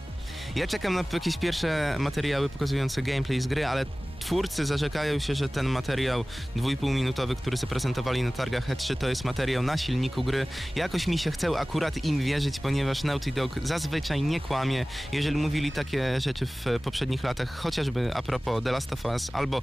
Ja czekam na jakieś pierwsze materiały pokazujące gameplay z gry, ale twórcy zarzekają się, że ten materiał dwójpółminutowy, który zaprezentowali na targach E3, to jest materiał na silniku gry. Jakoś mi się chce akurat im wierzyć, ponieważ Naughty Dog zazwyczaj nie kłamie. Jeżeli mówili takie rzeczy w poprzednich latach, chociażby a propos The Last of Us albo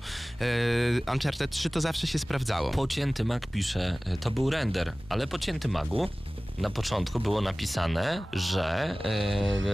e, Uncharted 3, to zawsze się sprawdzało. Pocięty mag pisze, e, to był render, ale pocięty magu na początku było napisane, że,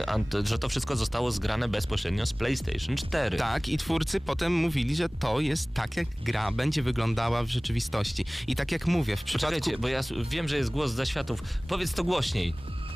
ant- że to wszystko zostało zgrane bezpośrednio z PlayStation 4. Tak, i twórcy potem mówili, że to jest tak, jak gra będzie wyglądała w rzeczywistości. I tak jak mówię, w przypadku... Poczekajcie, bo ja wiem, że jest głos za światów. Powiedz to głośniej.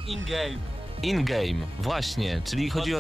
In-game. In-game, właśnie, czyli chodzi o...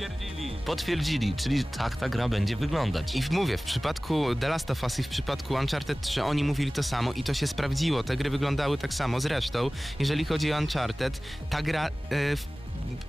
Potwierdzili. Czyli tak ta gra będzie wyglądać. I mówię, w przypadku The Last of Us i w przypadku Uncharted 3 oni mówili to samo i to się sprawdziło. Te gry wyglądały tak samo. Zresztą, jeżeli chodzi o Uncharted, ta gra e,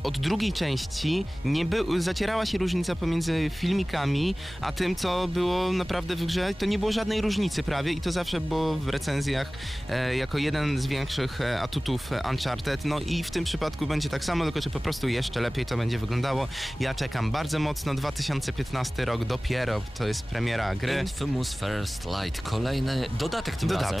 od drugiej części nie by, zacierała się różnica pomiędzy filmikami, a tym, co było naprawdę w grze. To nie było żadnej różnicy prawie i to zawsze było w recenzjach e, jako jeden z większych e, atutów e, Uncharted. No i w tym przypadku będzie tak samo, tylko że po prostu jeszcze lepiej to będzie wyglądało. Ja czekam bardzo mocno. 2015 rok dopiero, to jest premiera gry. Infamous First Light, kolejny dodatek tym Dodatek.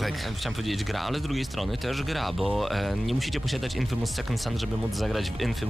razem. E, Chciałem powiedzieć gra, ale z drugiej strony też gra, bo e, nie musicie posiadać Infamous Second Son, żeby móc zagrać w Infamous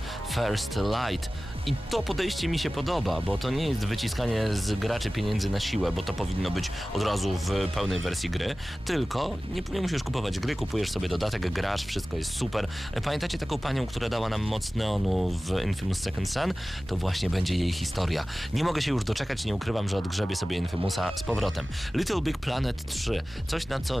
First Light. I to podejście mi się podoba, bo to nie jest wyciskanie z graczy pieniędzy na siłę, bo to powinno być od razu w pełnej wersji gry, tylko nie, nie musisz kupować gry, kupujesz sobie dodatek, grasz, wszystko jest super. Pamiętacie taką panią, która dała nam moc neonu w Infamous Second Son? To właśnie będzie jej historia. Nie mogę się już doczekać, nie ukrywam, że odgrzebię sobie Infamousa z powrotem. Little Big Planet 3. Coś na co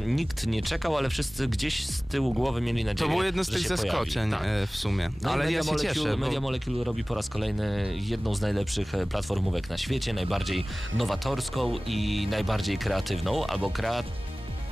nikt nie czekał, ale wszyscy gdzieś z tyłu głowy mieli nadzieję, To było jedno z tych zaskoczeń. Tak. e, w sumie. No ale ja Media się cieszę. Bo... Media Molecule robi po raz kolejny jedną z najlepszych e, platformówek na świecie, najbardziej nowatorską i najbardziej kreatywną, albo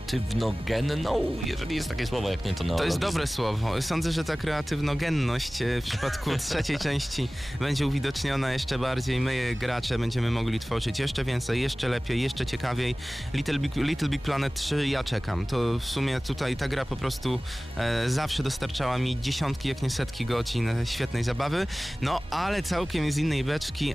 kreatywnogenną, jeżeli jest takie słowo, jak nie to To jest dobre słowo. Sądzę, że ta kreatywnogenność e, w przypadku trzeciej części będzie uwidoczniona jeszcze bardziej. My, gracze, będziemy mogli tworzyć jeszcze więcej, jeszcze lepiej, jeszcze ciekawiej. Little Big, Little Big Planet 3 ja czekam. To w sumie tutaj ta gra po prostu e, zawsze dostarczała mi dziesiątki, jak nie setki godzin e, świetnej zabawy. No, ale całkiem z innej beczki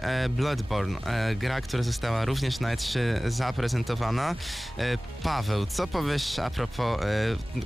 e, Bloodborne. E, gra, która została również na E3 zaprezentowana. E, Paweł, co powiesz a propos e,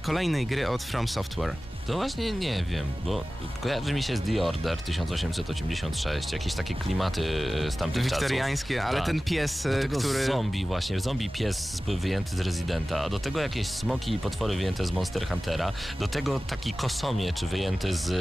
kolejnej gry od From Software? To właśnie nie wiem, bo kojarzy mi się z The Order 1886, jakieś takie klimaty e, z tamtych czasów. Wiktoriańskie, ale Tak. ten pies, Do e, tego który... zombie właśnie, zombie pies z- wyjęty z Residenta, a do tego jakieś smoki i potwory wyjęte z Monster Huntera, do tego taki kosomiecz wyjęty z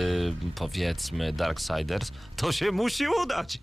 powiedzmy Darksiders, to się musi udać!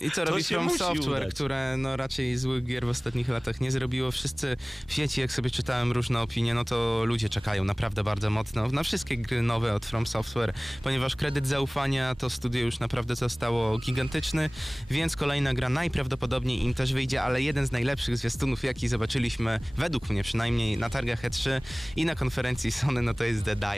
I co To robi From Software, udać. które no raczej złych gier w ostatnich latach nie zrobiło. Wszyscy w sieci, jak sobie czytałem różne opinie, no to ludzie czekają naprawdę bardzo mocno na wszystkie gry nowe od From Software, ponieważ kredyt zaufania to studio już naprawdę zostało gigantyczny, więc kolejna gra najprawdopodobniej im też wyjdzie, ale jeden z najlepszych zwiastunów, jaki zobaczyliśmy, według mnie przynajmniej, na targach E3 i na konferencji Sony, no to jest Dead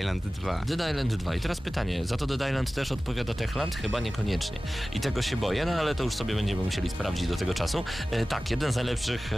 Island 2. Dead Island 2. I teraz pytanie, za to Dead Island też odpowiada Techland? Chyba niekoniecznie. I tego się boję, no ale to już sobie będziemy musieli sprawdzić do tego czasu. E, tak, jeden z najlepszych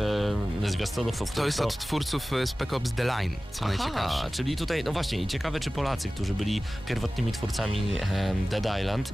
e, zwiastunów, To jest od twórców e, Spec Ops The Line, co najciekawsze. Aha, czyli tutaj, no właśnie, i ciekawe czy Polacy, którzy byli pierwotnymi twórcami e, Dead Island,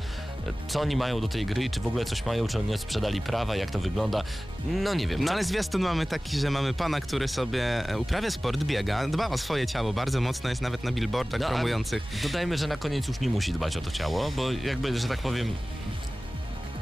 co oni mają do tej gry i czy w ogóle coś mają, czy oni sprzedali prawa, jak to wygląda, no nie wiem. No ale zwiastun mamy taki, że mamy pana, który sobie uprawia sport, biega, dba o swoje ciało bardzo mocno, jest nawet na billboardach No, promujących. Dodajmy, że na koniec już nie musi dbać o to ciało, bo jakby, że tak powiem,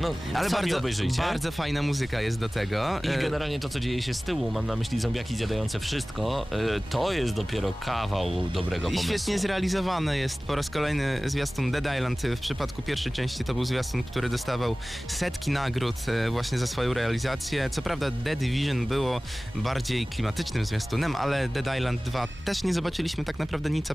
no Ale bardzo, obejrzyjcie. bardzo fajna muzyka jest do tego. I E, generalnie to, co dzieje się z tyłu, mam na myśli zombiaki zjadające wszystko, e, to jest dopiero kawał dobrego I pomysłu. świetnie zrealizowane jest po raz kolejny zwiastun Dead Island. W przypadku pierwszej części to był zwiastun, który dostawał setki nagród e, właśnie za swoją realizację. Co prawda The Division było bardziej klimatycznym zwiastunem, ale Dead Island 2 też nie zobaczyliśmy tak naprawdę nic a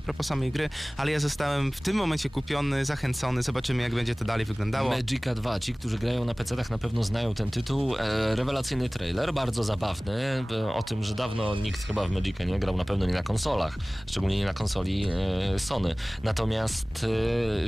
propos samej gry, ale ja zostałem w tym momencie kupiony, zachęcony. Zobaczymy jak będzie to dalej wyglądało. Magica 2, ci, którzy grają na PC-tach na pewno znają ten tytuł. E, rewelacyjny trailer, bardzo zabawny, e, o tym, że dawno nikt chyba w Magica nie grał, na pewno nie na konsolach, szczególnie nie na konsoli e, Sony. Natomiast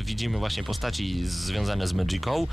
widzimy właśnie postaci związane z Magicą.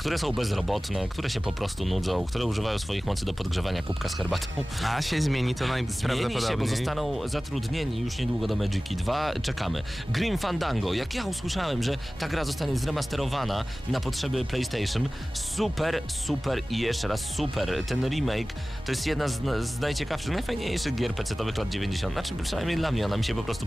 Które są bezrobotne, które się po prostu nudzą, które używają swoich mocy do podgrzewania kubka z herbatą. A się zmieni to Zmieni się, bo najprawdopodobniej. zostaną zatrudnieni już niedługo do Magiki 2. Czekamy. Grim Fandango. Jak ja usłyszałem, że ta gra zostanie zremasterowana na potrzeby PlayStation, super, super i jeszcze raz super. Ten remake to jest jedna z, z najciekawszych, najfajniejszych gier PC-owych lat 90. Znaczy przynajmniej dla mnie ona mi się po prostu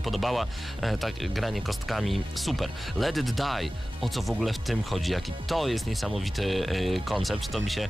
podobała. E, tak granie kostkami, super. Let It Die. O co w ogóle w tym chodzi? Jaki to jest niesamowity e, koncept. To mi się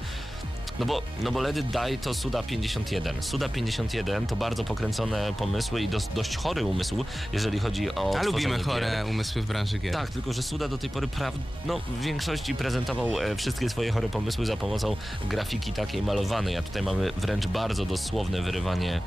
no bo, no bo It Die to Suda 51. Suda 51 to bardzo pokręcone pomysły i dos, dość chory umysł, jeżeli chodzi o A lubimy gier. chore umysły w branży gier. Tak, tylko że Suda do tej pory praw... no, w większości prezentował e, wszystkie swoje chore pomysły za pomocą grafiki takiej malowanej, a tutaj mamy wręcz bardzo dosłowne wyrywanie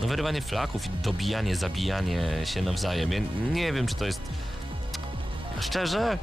no, wyrywanie flaków i dobijanie, zabijanie się nawzajem. Ja nie wiem, czy to jest szczerze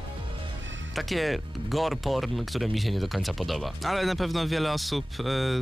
takie gore porn, które mi się nie do końca podoba. Ale na pewno wiele osób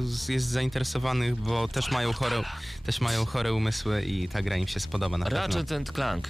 z- jest zainteresowanych, bo też mają chore, też mają chore umysły i ta gra im się spodoba na pewno. Ratchet Clank,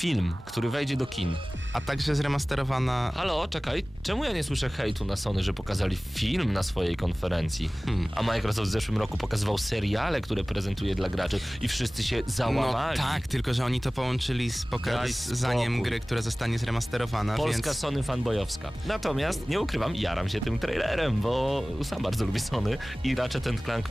film, który wejdzie do kin. A także zremasterowana Halo, czekaj, czemu ja nie słyszę hejtu na Sony, że pokazali film na swojej konferencji? Hmm. A Microsoft w zeszłym roku pokazywał seriale, które prezentuje dla graczy i wszyscy się No załamali. tak, tylko że oni to połączyli z, poka- Daj z spokój. zaniem gry, która zostanie zremasterowana, Polska więc Sony fanboyowska. Natomiast nie ukrywam, jaram się tym trailerem, bo sam bardzo lubię Sony i Ratchet and Clank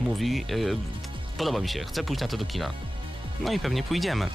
mówi, yy, podoba mi się, chcę pójść na to do kina. no i pewnie pójdziemy.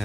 E,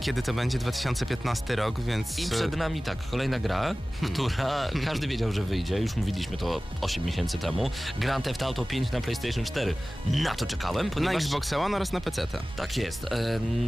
Kiedy to będzie? 2015 rok, więc... I przed nami tak, kolejna gra, Hmm. która każdy wiedział, że wyjdzie, już mówiliśmy to 8 miesięcy temu. Grand Theft Auto 5 na PlayStation 4. Na to czekałem, Na ponieważ... Xbox One oraz na PC. Tak jest.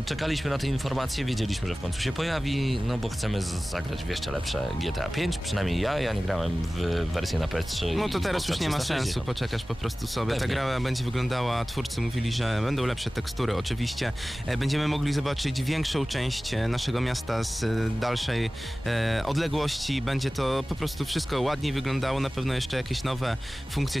Czekaliśmy na te informacje, wiedzieliśmy, że w końcu się pojawi, no bo chcemy zagrać w jeszcze lepsze GTA 5, przynajmniej ja, ja nie grałem w wersję na PS3 No to teraz już nie ma 360. sensu, poczekasz po prostu sobie. Ta Pewnie. gra będzie wyglądała, twórcy mówili, że będą lepsze tekstury oczywiście. E, Będziemy mogli zobaczyć większą część e, naszego miasta z e, dalszej e, odległości. Będzie to po prostu wszystko ładniej wyglądało, na pewno jeszcze jakieś nowe funkcje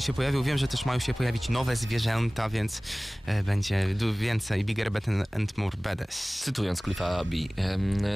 się pojawią. Wiem, że też mają się pojawić nowe zwierzęta, więc będzie więcej Bigger, Better and More Badass. Cytując Cliffa B,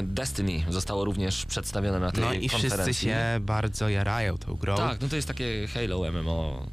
Destiny zostało również przedstawione na tej No i wszyscy konferencji. się bardzo jarają tą grą. Tak, no to jest takie Halo MMO.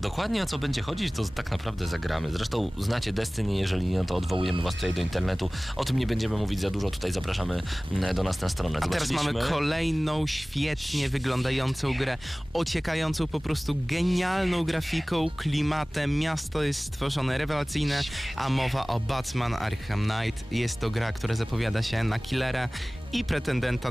Dokładnie o co będzie chodzić, to tak naprawdę zagramy. Zresztą znacie Destiny, jeżeli nie, no to odwołujemy was tutaj do internetu. O tym nie będziemy mówić za dużo, tutaj zapraszamy mm, do nas na stronę. A teraz mamy kolejną świetnie wyglądającą grę, ociekającą po prostu genialną grafiką, klimatem. Miasto jest stworzone rewelacyjne, a mowa o Batman Arkham Knight. Jest to gra, która zapowiada się na killera i pretendenta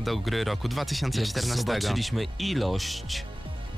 do gry roku Jak 2014. zobaczyliśmy ilość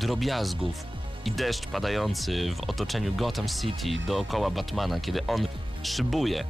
drobiazgów i deszcz padający w otoczeniu Gotham City dookoła Batmana, kiedy on szybuje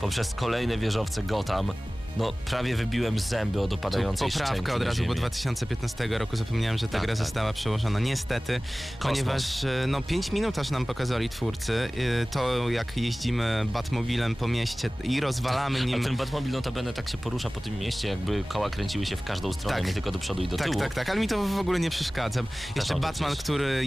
poprzez kolejne wieżowce Gotham, no prawie wybiłem zęby od Tu opadającej szczęki poprawka od razu, bo ziemię. 2015 roku zapomniałem, że ta Tak, gra tak. została przełożona niestety, ponieważ e, no 5 minut aż nam pokazali twórcy e, to jak jeździmy Batmobilem po mieście i rozwalamy A nim ten Batmobil notabene tak się porusza po tym mieście, jakby koła kręciły się w każdą stronę, Tak. nie tylko do przodu i do Tak, tyłu. tak, tak, ale mi to w ogóle nie przeszkadza. Jeszcze Batman, gdzieś. który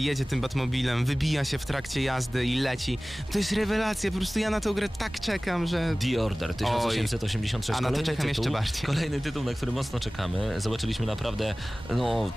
jedzie tym Batmobilem, wybija się w trakcie jazdy i leci. To jest rewelacja, po prostu ja na tę grę tak czekam, że... The Order 1886. A na to Kolejny czekam jeszcze tytuł, bardziej. Kolejny tytuł, na który mocno czekamy. Zobaczyliśmy naprawdę no,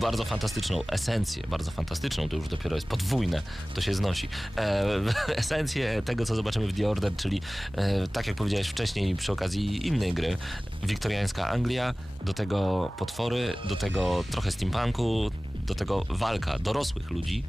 bardzo fantastyczną esencję. Bardzo fantastyczną, to już dopiero jest podwójne, to się znosi. E, esencję tego, co zobaczymy w The Order, czyli e, tak jak powiedziałeś wcześniej przy okazji innej gry, wiktoriańska Anglia, do tego potwory, do tego trochę steampunku, do tego walka dorosłych ludzi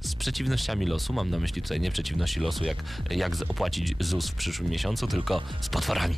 z przeciwnościami losu. Mam na myśli tutaj nie przeciwności losu, jak, jak opłacić ZUS w przyszłym miesiącu, tylko z potworami.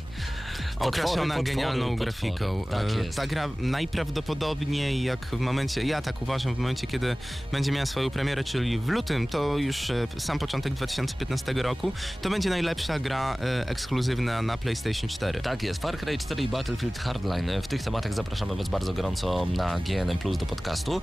Potwory, Okraszona potwory, genialną potwory. grafiką. Tak E, jest. Ta gra najprawdopodobniej jak w momencie, ja tak uważam, w momencie kiedy będzie miała swoją premierę, czyli w lutym, to już e, sam początek 2015 roku, to będzie najlepsza gra e, ekskluzywna na PlayStation 4. Tak jest. Far Cry 4 i Battlefield Hardline. W tych tematach zapraszamy Was bardzo gorąco na GNM Plus do podcastu,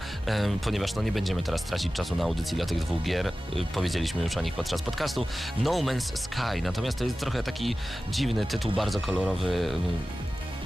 ponieważ no, nie będziemy teraz tracić czasu na audycji dla tych dwóch gier. Y, Powiedzieliśmy już o nich podczas podcastu. No Man's Sky. Natomiast to jest trochę taki dziwny tytuł, bardzo kolorowy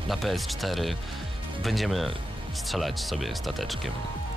y, na PS4. Będziemy strzelać sobie stateczkiem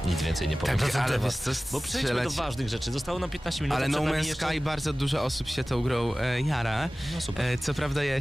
Nic więcej nie powiem Tak, na ten ale wiesz co, Bo przejdźmy do ważnych rzeczy. Zostało nam 15 minut. Ale No Man's jeszcze... Sky bardzo dużo osób się tą grą e, jara. No super, E, co prawda ja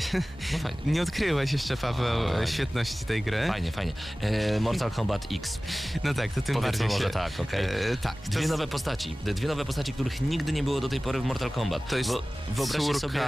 no fajnie. nie odkryłeś jeszcze, Paweł, Fajnie. e, świetności tej gry. Fajnie, fajnie. E, Mortal Kombat X. No tak, to tym Powiedzmy bardziej może się... tak, okej. E, tak, to Dwie jest nowe postaci. Dwie nowe postaci, których nigdy nie było do tej pory w Mortal Kombat. To jest wyobraźcie córka... sobie...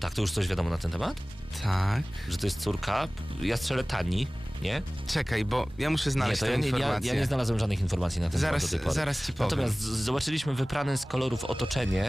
Tak, to już coś wiadomo na ten temat? Tak. Że to jest córka? Ja strzelę Tani, nie? Czekaj, bo ja muszę Nie, znaleźć to tę ja nie, ja, informację. ja nie znalazłem żadnych informacji na ten zaraz, temat do tej pory. zaraz ci powiem. Natomiast z- zobaczyliśmy wyprane z kolorów otoczenie,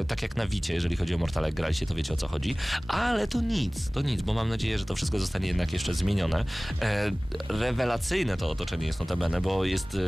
e, tak jak na Wicie, jeżeli chodzi o Mortal jak graliście, to wiecie o co chodzi. Ale to nic, to nic, bo mam nadzieję, że to wszystko zostanie jednak jeszcze zmienione. E, rewelacyjne to otoczenie jest notabene, bo jest e,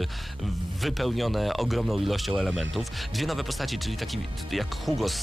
wypełnione ogromną ilością elementów. Dwie nowe postaci, czyli taki jak Hugo z,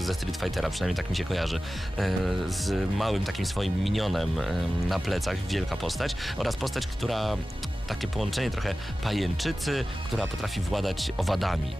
ze Street Fightera, przynajmniej tak mi się kojarzy, e, z małym takim swoim minionem e, na plecach, wielka postać, oraz postać, która takie połączenie trochę pajęczycy, która potrafi władać owadami.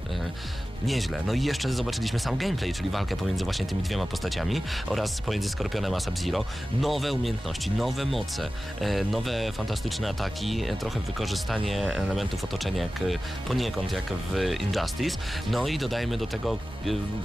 Nieźle. No i jeszcze zobaczyliśmy sam gameplay, czyli walkę pomiędzy właśnie tymi dwiema postaciami oraz pomiędzy Skorpionem a Sub-Zero. Nowe umiejętności, nowe moce, e, nowe fantastyczne ataki, e, trochę wykorzystanie elementów otoczenia jak e, poniekąd jak w Injustice. No i dodajmy do tego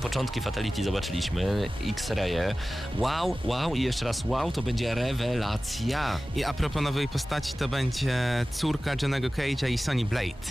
początki Fatality zobaczyliśmy, X-Raye. Wow, wow i jeszcze raz wow, to będzie rewelacja. I a propos nowej postaci, to będzie córka Johnego Cage'a i Sonny Blade.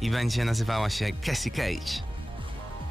I będzie nazywała się Cassie Cage.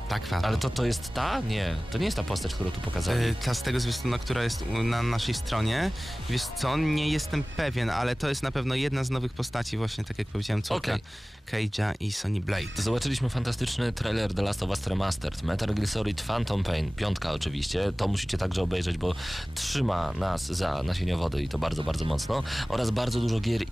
Tak. Ale to, to jest ta? Nie, to nie jest ta postać, którą tu pokazali. E, Ta z tego zwiastuna, która jest u- na naszej stronie. Wiesz co, nie jestem pewien, ale to jest na pewno jedna z nowych postaci, właśnie tak jak powiedziałem, córka Okej. Cage'a i Sonny Blade. Zobaczyliśmy fantastyczny trailer The Last of Us Remastered, Metal Gear Solid Phantom Pain, piątka oczywiście, to musicie także obejrzeć, bo trzyma nas za nasieniowody i to bardzo, bardzo mocno, oraz bardzo dużo gier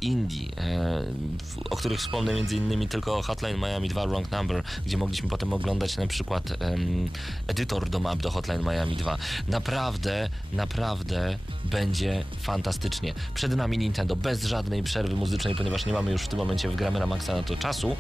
indie, e, o których wspomnę między innymi tylko Hotline Miami 2 Wrong Number, gdzie mogliśmy potem oglądać na przykład em, edytor do map do Hotline Miami 2. Naprawdę, naprawdę będzie fantastycznie. Przed nami Nintendo bez żadnej przerwy muzycznej, ponieważ nie mamy już w tym momencie w gramy na maksa na to czasu.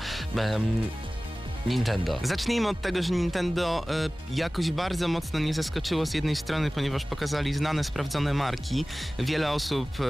Nintendo. Zacznijmy od tego, że Nintendo e, jakoś bardzo mocno nie zaskoczyło z jednej strony, ponieważ pokazali znane, sprawdzone marki. Wiele osób e,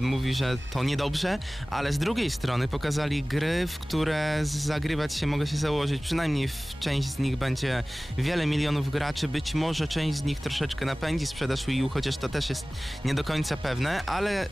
mówi, że to niedobrze, ale z drugiej strony pokazali gry, w które zagrywać się mogę się założyć. Przynajmniej w część z nich będzie wiele milionów graczy. Być może część z nich troszeczkę napędzi sprzedaż Wii U, chociaż to też jest nie do końca pewne, ale e,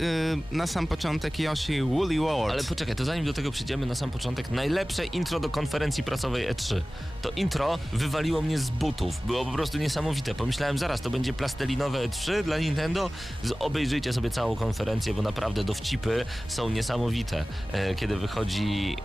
na sam początek Yoshi Woolly World. Ale poczekaj, to zanim do tego przyjdziemy na sam początek, najlepsze intro do konferencji prasowej E3. To intro wywaliło mnie z butów. Było po prostu niesamowite. Pomyślałem zaraz, to będzie plastelinowe E3 dla Nintendo. Obejrzyjcie sobie całą konferencję, bo naprawdę dowcipy są niesamowite. E, kiedy wychodzi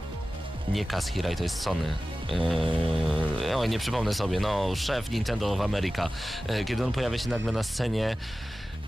nie Kaz Hirai, to jest Sony. Eee, oj, nie przypomnę sobie, no, szef Nintendo of America. E, kiedy on pojawia się nagle na scenie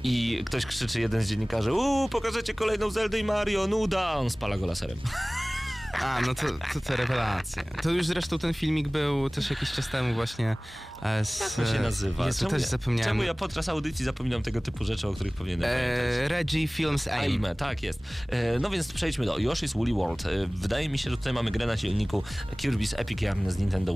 i ktoś krzyczy, jeden z dziennikarzy, uuu, pokażecie kolejną Zeldę i Mario, nuda, on spala go laserem. A, no to, to te rewelacje. To już zresztą ten filmik był też jakiś czas temu właśnie e, z... Jak on się nazywa? Jezu, Czemu też ja, zapomniałem. Czemu ja podczas audycji zapominam tego typu rzeczy, o których powinienem pamiętać? E, Reggie Films Aim. Aime, tak jest. E, no więc przejdźmy do Yoshi's Woolly World. E, wydaje mi się, że tutaj mamy grę na silniku Kirby's Epic Yarn z Nintendo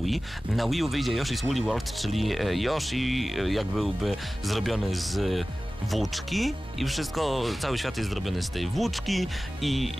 Wii. Na Wii U wyjdzie Yoshi's Woolly World, czyli e, Yoshi jak byłby zrobiony z włóczki i wszystko, cały świat jest zrobiony z tej włóczki i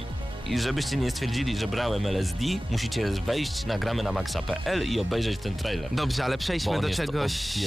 i żebyście nie stwierdzili, że brałem LSD, musicie wejść na gramy na maxa.pl i obejrzeć ten trailer. Dobrze, ale przejdźmy do czegoś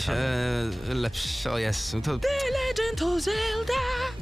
e, lepszego. O Jezu, to Legend of Zelda!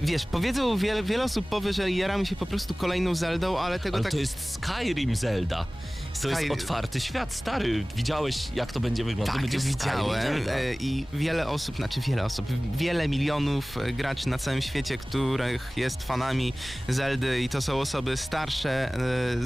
wiesz, powiedzą, wiele, wiele osób powie, że jaramy się po prostu kolejną Zeldą, ale tego Ale tak... to jest Skyrim Zelda. To jest otwarty świat, stary. Widziałeś, jak to będzie wyglądać? Tak, będzie widziałem e, i wiele osób, znaczy wiele osób, wiele milionów e, graczy na całym świecie, których jest fanami Zeldy i to są osoby starsze e,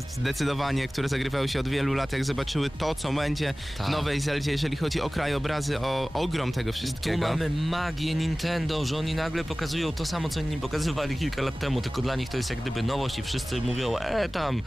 zdecydowanie, które zagrywały się od wielu lat, jak zobaczyły to, co będzie Tak. w nowej Zeldzie, jeżeli chodzi o krajobrazy, o ogrom tego Tu wszystkiego. mamy magię Nintendo, że oni nagle pokazują to samo, co inni pokazywali kilka lat temu, tylko dla nich to jest jak gdyby nowość i wszyscy mówią, e tam,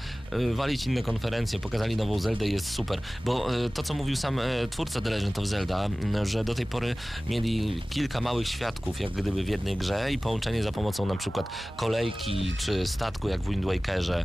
walić inne konferencje. Pokazali pokazali nową Zeldę i jest super, bo e, to co mówił sam e, twórca The Legend of Zelda, że do tej pory mieli kilka małych świadków jak gdyby w jednej grze i połączenie za pomocą na przykład kolejki czy statku jak w Wind Wakerze, e,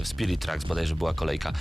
w Spirit Tracks bodajże była kolejka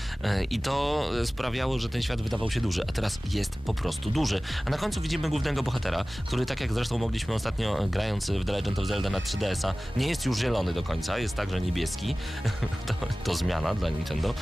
i to sprawiało, że ten świat wydawał się duży, a teraz jest po prostu duży. A na końcu widzimy głównego bohatera, który tak jak zresztą mogliśmy ostatnio grając w The Legend of Zelda na 3DS-a, nie jest już zielony do końca, jest także niebieski. to, to zmiana dla Nintendo.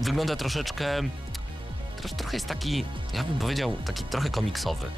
Wygląda troszeczkę. Trosz, trochę jest taki, ja bym powiedział, taki trochę komiksowy.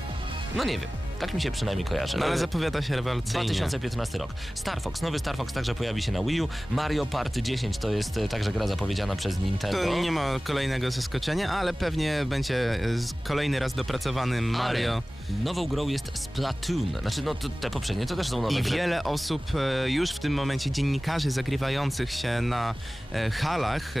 No nie wiem, tak mi się przynajmniej kojarzy. No ale E, zapowiada się rewelacyjnie. 2015 rok. Star Fox, nowy Star Fox także pojawi się na Wii U. Mario Party 10 to jest e, także gra zapowiedziana przez Nintendo. To nie ma kolejnego zaskoczenia, ale pewnie będzie e, kolejny raz dopracowany Mario. Ale nową grą jest Splatoon. Znaczy, no te poprzednie to też są nowe I gry. wiele osób e, już w tym momencie, dziennikarzy zagrywających się na e, halach, e,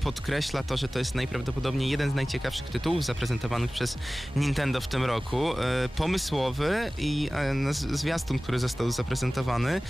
podkreśla to, że to jest najprawdopodobniej jeden z najciekawszych tytułów zaprezentowanych przez Nintendo w tym roku. Pomysłowy i na- zwiastun, który został zaprezentowany,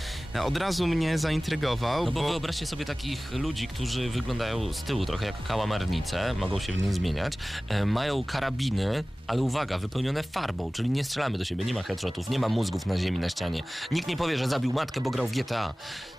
od razu mnie zaintrygował. No bo, bo wyobraźcie sobie takich ludzi, którzy wyglądają z tyłu trochę jak kałamarnice, mogą się w nim zmieniać, mają karabiny, ale uwaga, wypełnione farbą, czyli nie strzelamy do siebie, nie ma headshotów, nie ma mózgów na ziemi, na ścianie. Nikt nie powie, że zabił matkę, bo grał w GTA.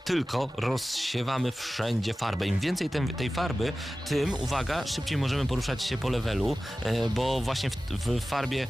Tylko rozsiewamy wszędzie farbę. Im więcej tej farby, tym, uwaga, szybciej możemy poruszać się po levelu, e, bo właśnie w, w farbie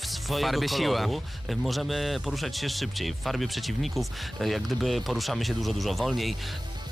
w swojego Farbie koloru e, możemy poruszać się szybciej. W farbie przeciwników e, jak gdyby poruszamy się dużo, dużo wolniej.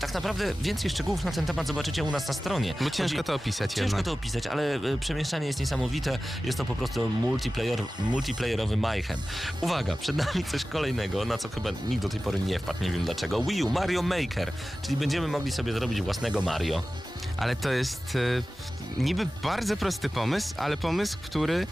Tak naprawdę więcej szczegółów na ten temat zobaczycie u nas na stronie. bo ciężko Chodzi- to opisać Ciężko jednak. to opisać, ale e, przemieszczanie jest niesamowite. Jest to po prostu multiplayer, multiplayerowy mayhem. Uwaga, przed nami coś kolejnego, na co chyba nikt do tej pory nie wpadł, nie wiem dlaczego. Wii U, Mario Maker, czyli będziemy mogli sobie zrobić własnego Mario. Ale to jest e, niby bardzo prosty pomysł, ale pomysł, który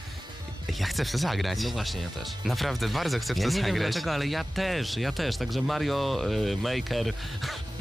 ja chcę w to zagrać. No właśnie, ja też. Naprawdę, bardzo chcę w Ja to nie wiem zagrać. dlaczego, ale ja też, ja też. Także Mario y, Maker,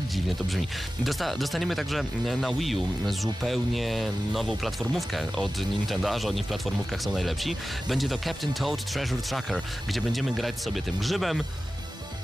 dziwnie to brzmi. Dosta, dostaniemy także na Wii U zupełnie nową platformówkę od Nintendo, że oni w platformówkach są najlepsi. Będzie to Captain Toad Treasure Tracker, gdzie będziemy grać sobie tym grzybem.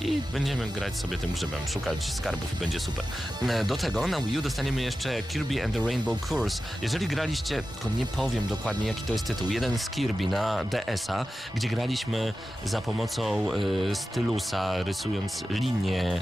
I będziemy grać sobie tym grzybem, szukać skarbów i będzie super. E, Do tego na Wii U dostaniemy jeszcze Kirby and the Rainbow Curse. Jeżeli graliście, tylko nie powiem dokładnie jaki to jest tytuł, jeden z Kirby na DS-a, gdzie graliśmy za pomocą e, stylusa, rysując linię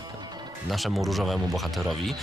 naszemu różowemu bohaterowi,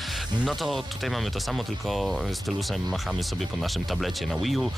no to tutaj mamy to samo, tylko stylusem machamy sobie po naszym tablecie na Wii U.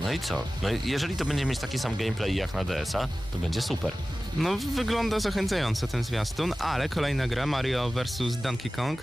No i co? No jeżeli to będzie mieć taki sam gameplay jak na DS-a, to będzie super. No, wygląda zachęcająco ten zwiastun, ale kolejna gra, Mario vs. Donkey Kong.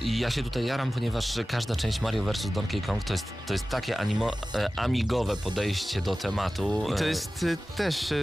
I ja się tutaj jaram, ponieważ każda część Mario vs. Donkey Kong to jest, to jest takie animo, e, amigowe podejście do tematu. I to E, jest też...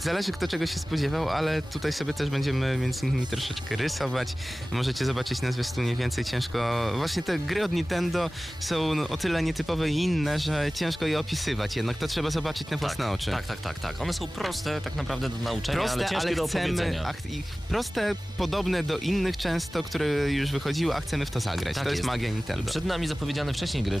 Zależy kto czego się spodziewał, ale tutaj sobie też będziemy między innymi troszeczkę rysować. Możecie zobaczyć na zwiastunie więcej ciężko... Właśnie te gry od Nintendo są no, o tyle nietypowe i inne, że ciężko je opisywać. Jednak to trzeba zobaczyć na własne tak, oczy. Tak, tak, tak, tak. One są proste tak naprawdę do nauczenia, ale Proste, ciężkie ale, do chcemy, opowiedzenia. ich proste, podobne do innych często, które już wychodziły, a chcemy w to zagrać. Tak to jest, jest. magia Nintendo. Przed nami zapowiedziane wcześniej gry,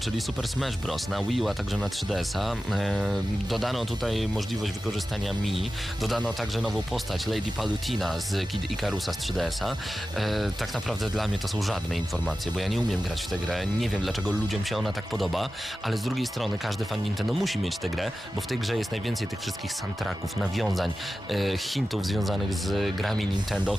czyli Super Smash Bros. na Wii U, a także na 3DS-a. E, dodano tutaj możliwość wykorzystania Mi. Dodano także nową postać Lady Palutina z Kid Icarusa z 3DS-a. E, tak naprawdę dla mnie to są żadne informacje, bo ja nie umiem grać w tę grę. Nie wiem dlaczego ludziom się ona tak podoba, ale z drugiej strony każdy fan Nintendo musi mieć tę grę, bo w tej grze jest najwięcej tych wszystkich soundtracków, nawiązań, e, hintów związanych z grami Nintendo.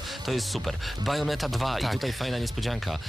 To jest super. Bayonetta 2 i Tak. tutaj fajna niespodzianka.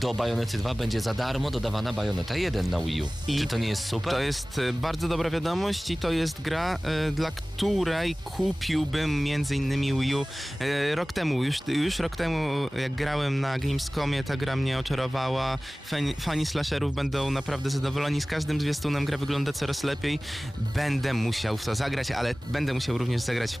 Do Bajonety 2 będzie za darmo dodawana Bajoneta 1 na Wii U. I Czy to nie jest super? To jest e, bardzo dobra wiadomość i to jest gra, e, dla której kupiłbym między innymi Wii U. E, rok temu, już, już rok temu jak grałem na Gamescomie, ta gra mnie oczarowała. Fani, fani slasherów będą naprawdę zadowoleni. Z każdym zwiastunem gra wygląda coraz lepiej. Będę musiał w to zagrać, ale będę musiał również zagrać w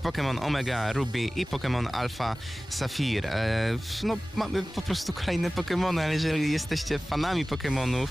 Pokémon Omega Ruby i Pokémon Alpha Sapphire. E, no, mamy po prostu kolejne Pokémony, ale jeżeli jesteście fanami Pokémonów,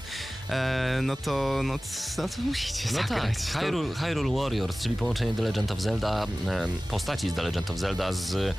e, no, to, no, no to musicie No tak, zagrać. To- Hyrule, Hyrule Warriors, czyli połączenie The Legend of Zelda, em, postaci z The Legend of Zelda z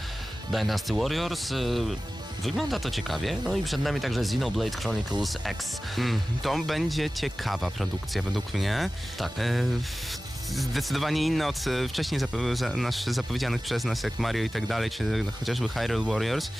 Dynasty Warriors. y, Wygląda to ciekawie. No i przed nami także Xenoblade Chronicles X. Mm, to będzie ciekawa produkcja według mnie. Tak. E, w- zdecydowanie inne od e, wcześniej zapo- za, nasz, zapowiedzianych przez nas, jak Mario i tak dalej, czy no, chociażby Hyrule Warriors.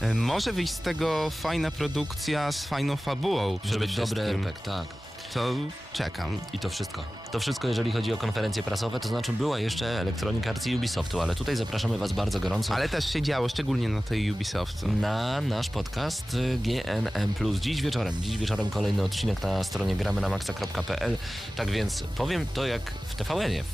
E, Może wyjść z tego fajna produkcja z fajną fabułą. Żeby dobry. RPG, tak. To czekam. I to wszystko. To wszystko, jeżeli chodzi o konferencje prasowe, to znaczy była jeszcze Electronic Arts i Ubisoftu, ale tutaj zapraszamy Was bardzo gorąco Ale też się działo, szczególnie na tej Ubisoftu. na nasz podcast y, GNM+. Dziś wieczorem, dziś wieczorem kolejny odcinek na stronie gramy na maxa.pl. Tak więc powiem to jak w TVN-ie, w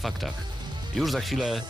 faktach. Już za chwilę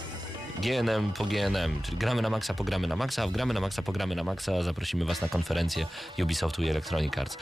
GNM po GNM, czyli gramy na maksa, pogramy na maksa, a w gramy na maksa, pogramy na maksa, zaprosimy Was na konferencję Ubisoftu i Electronic Arts.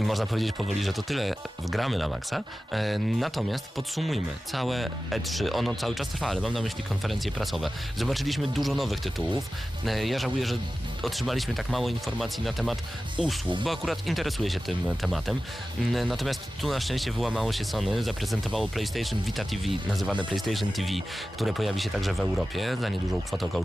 I można powiedzieć powoli, że to tyle gramy na maksa. E, natomiast podsumujmy całe E3. Ono cały czas trwa, ale mam na myśli konferencje prasowe. Zobaczyliśmy dużo nowych tytułów. E, ja żałuję, że otrzymaliśmy tak mało informacji na temat usług, bo akurat interesuję się tym tematem. Mm, Natomiast tu na szczęście wyłamało się Sony, zaprezentowało PlayStation Vita TV, nazywane PlayStation TV, które pojawi się także w Europie za niedużą kwotę około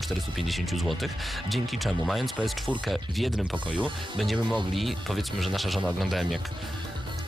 450 zł. Dzięki czemu, mając PS4 w jednym pokoju, będziemy mogli, powiedzmy, że nasza żona ogląda M jak,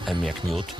M jak miód,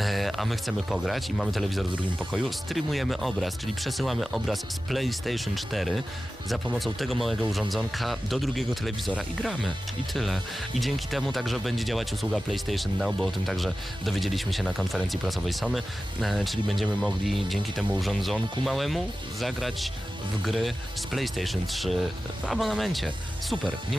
E, a my chcemy pograć i mamy telewizor w drugim pokoju, streamujemy obraz, czyli przesyłamy obraz z PlayStation 4 za pomocą tego małego urządzonka do drugiego telewizora i gramy. I tyle. I dzięki temu także będzie działać usługa PlayStation Now, bo o tym także dowiedzieliśmy się na konferencji prasowej Sony, e, czyli będziemy mogli dzięki temu urządzonku małemu zagrać w gry z PlayStation 3 w abonamencie. Super. Nie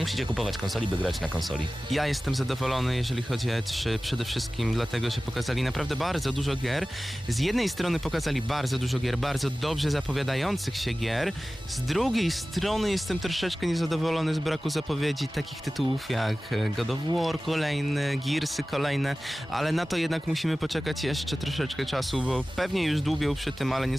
musicie kupować konsoli, by grać na konsoli. Ja jestem zadowolony, jeżeli chodzi o E3, przede wszystkim dlatego, że pokazali naprawdę bardzo dużo gier. Z jednej strony pokazali bardzo dużo gier, bardzo dobrze zapowiadających się gier. Z drugiej strony jestem troszeczkę niezadowolony z braku zapowiedzi takich tytułów jak e, God of War kolejny, Gearsy kolejne, ale na to jednak musimy poczekać jeszcze troszeczkę czasu, bo pewnie już dłubią przy tym, ale nie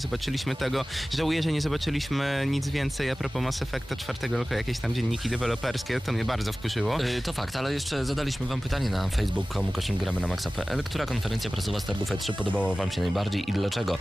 zobaczyliśmy tego. Żałuję, że nie zobaczyliśmy nic więcej a propos Mass Effecta czwartego roku, jakieś tam dzienniki deweloperskie, to mnie bardzo wkurzyło. Yy, To fakt, ale jeszcze zadaliśmy wam pytanie na facebook.com gramy na maxa.pl, która konferencja prasowa z targów E3 podobała wam się najbardziej i dlaczego.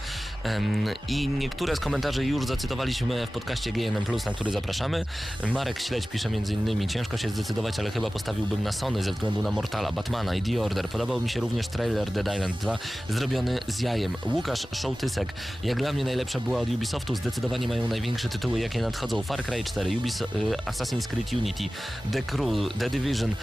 I niektóre z komentarzy już zacytowaliśmy w podcaście GNM+, na który zapraszamy. Marek Śledź pisze innymi, ciężko się zdecydować, ale chyba postawiłbym na Sony ze względu na Mortala, Batmana i The Order. Podobał mi się również trailer Dead Island 2, zrobiony z jajem. Łukasz Szołtysek, jak dla mnie najlepsza była od Ubisoftu, zdecydowanie mają największe tytuły, jakie nadchodzą. Far Cry 4, Ubis- y, Assassin's Creed Unity, The Crew, The Division,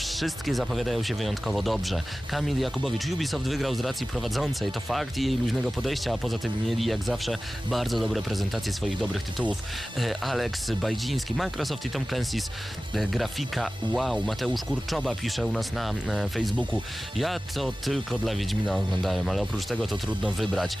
Wszystkie zapowiadają się wyjątkowo dobrze. Kamil Jakubowicz, Ubisoft wygrał z racji prowadzącej, to fakt i jej luźnego podejścia, a poza tym mieli jak zawsze bardzo dobre prezentacje swoich dobrych tytułów. E, Alex Bajdziński, Microsoft i Tom Clancy's e, grafika, wow. Mateusz Kurczoba pisze u nas na e, Facebooku, ja to tylko dla Wiedźmina oglądałem, ale oprócz tego to trudno wybrać.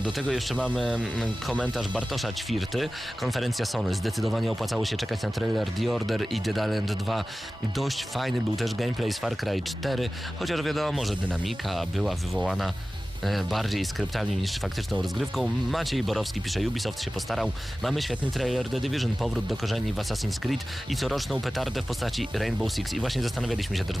Do tego jeszcze mamy komentarz Bartosza Ćwirty, konferencja Sony, zdecydowanie opłacało się czekać na trailer The Order i Dead Island 2. Dość fajny był też gameplay z Far Cry 4, chociaż wiadomo, że dynamika była wywołana e, bardziej skryptami niż faktyczną rozgrywką. Maciej Borowski pisze, Ubisoft się postarał. Mamy świetny trailer The Division, powrót do korzeni w Assassin's Creed i coroczną petardę w postaci Rainbow Six. I właśnie zastanawialiśmy się też z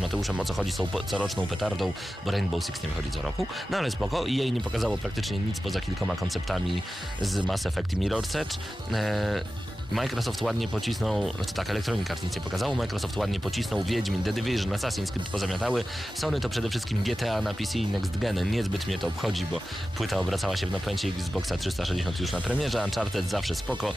Mateuszem, o co chodzi z tą coroczną petardą, bo Rainbow Six nie wychodzi co roku. No ale spoko. I jej nie pokazało praktycznie nic poza kilkoma konceptami z Mass Effect i Mirror's Edge. E, Microsoft ładnie pocisnął, znaczy tak, Electronic Arts nic nie pokazało, Microsoft ładnie pocisnął Wiedźmin, The Division, Assassin's Creed pozamiatały, Sony to przede wszystkim GTA na PC i Next Gen, niezbyt mnie to obchodzi, bo płyta obracała się w napędzie Xboxa 360 już na premierze, Uncharted zawsze spoko,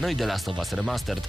no i The Last of Us Remastered.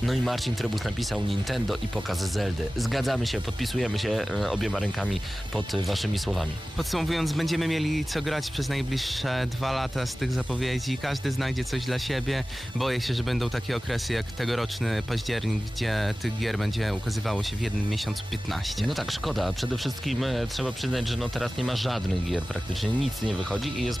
No i Marcin Trybus napisał Nintendo i pokaz Zeldy. Zgadzamy się, podpisujemy się e, obiema rękami pod e, waszymi słowami. Podsumowując, będziemy mieli co grać przez najbliższe dwa lata z tych zapowiedzi. Każdy znajdzie coś dla siebie. Boję się, że będą takie okresy jak tegoroczny październik, gdzie tych gier będzie ukazywało się w jednym miesiącu 15. No tak, szkoda. Przede wszystkim e, trzeba przyznać, że no teraz nie ma żadnych gier, praktycznie nic nie wychodzi i jest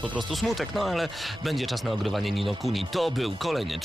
po prostu smutek, no ale będzie czas na ogrywanie Nino Kuni. To był kolejny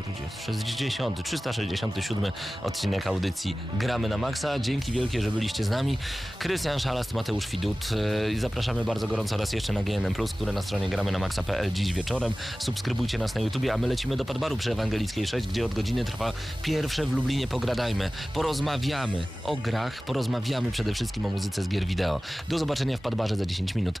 360, 367 odcinek audycji Gramy na Maxa. Dzięki wielkie, że byliście z nami. Krystian Szalast, Mateusz Widut e, zapraszamy bardzo gorąco raz jeszcze na GNM+, które na stronie gramy na maxa.pl dziś wieczorem. Subskrybujcie nas na YouTubie, a my lecimy do Padbaru przy Ewangelickiej 6, gdzie od godziny trwa pierwsze w Lublinie Pogradajmy. Porozmawiamy o grach, porozmawiamy przede wszystkim o muzyce z gier wideo. Do zobaczenia w Padbarze za 10 minut.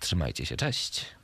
Trzymajcie się, cześć!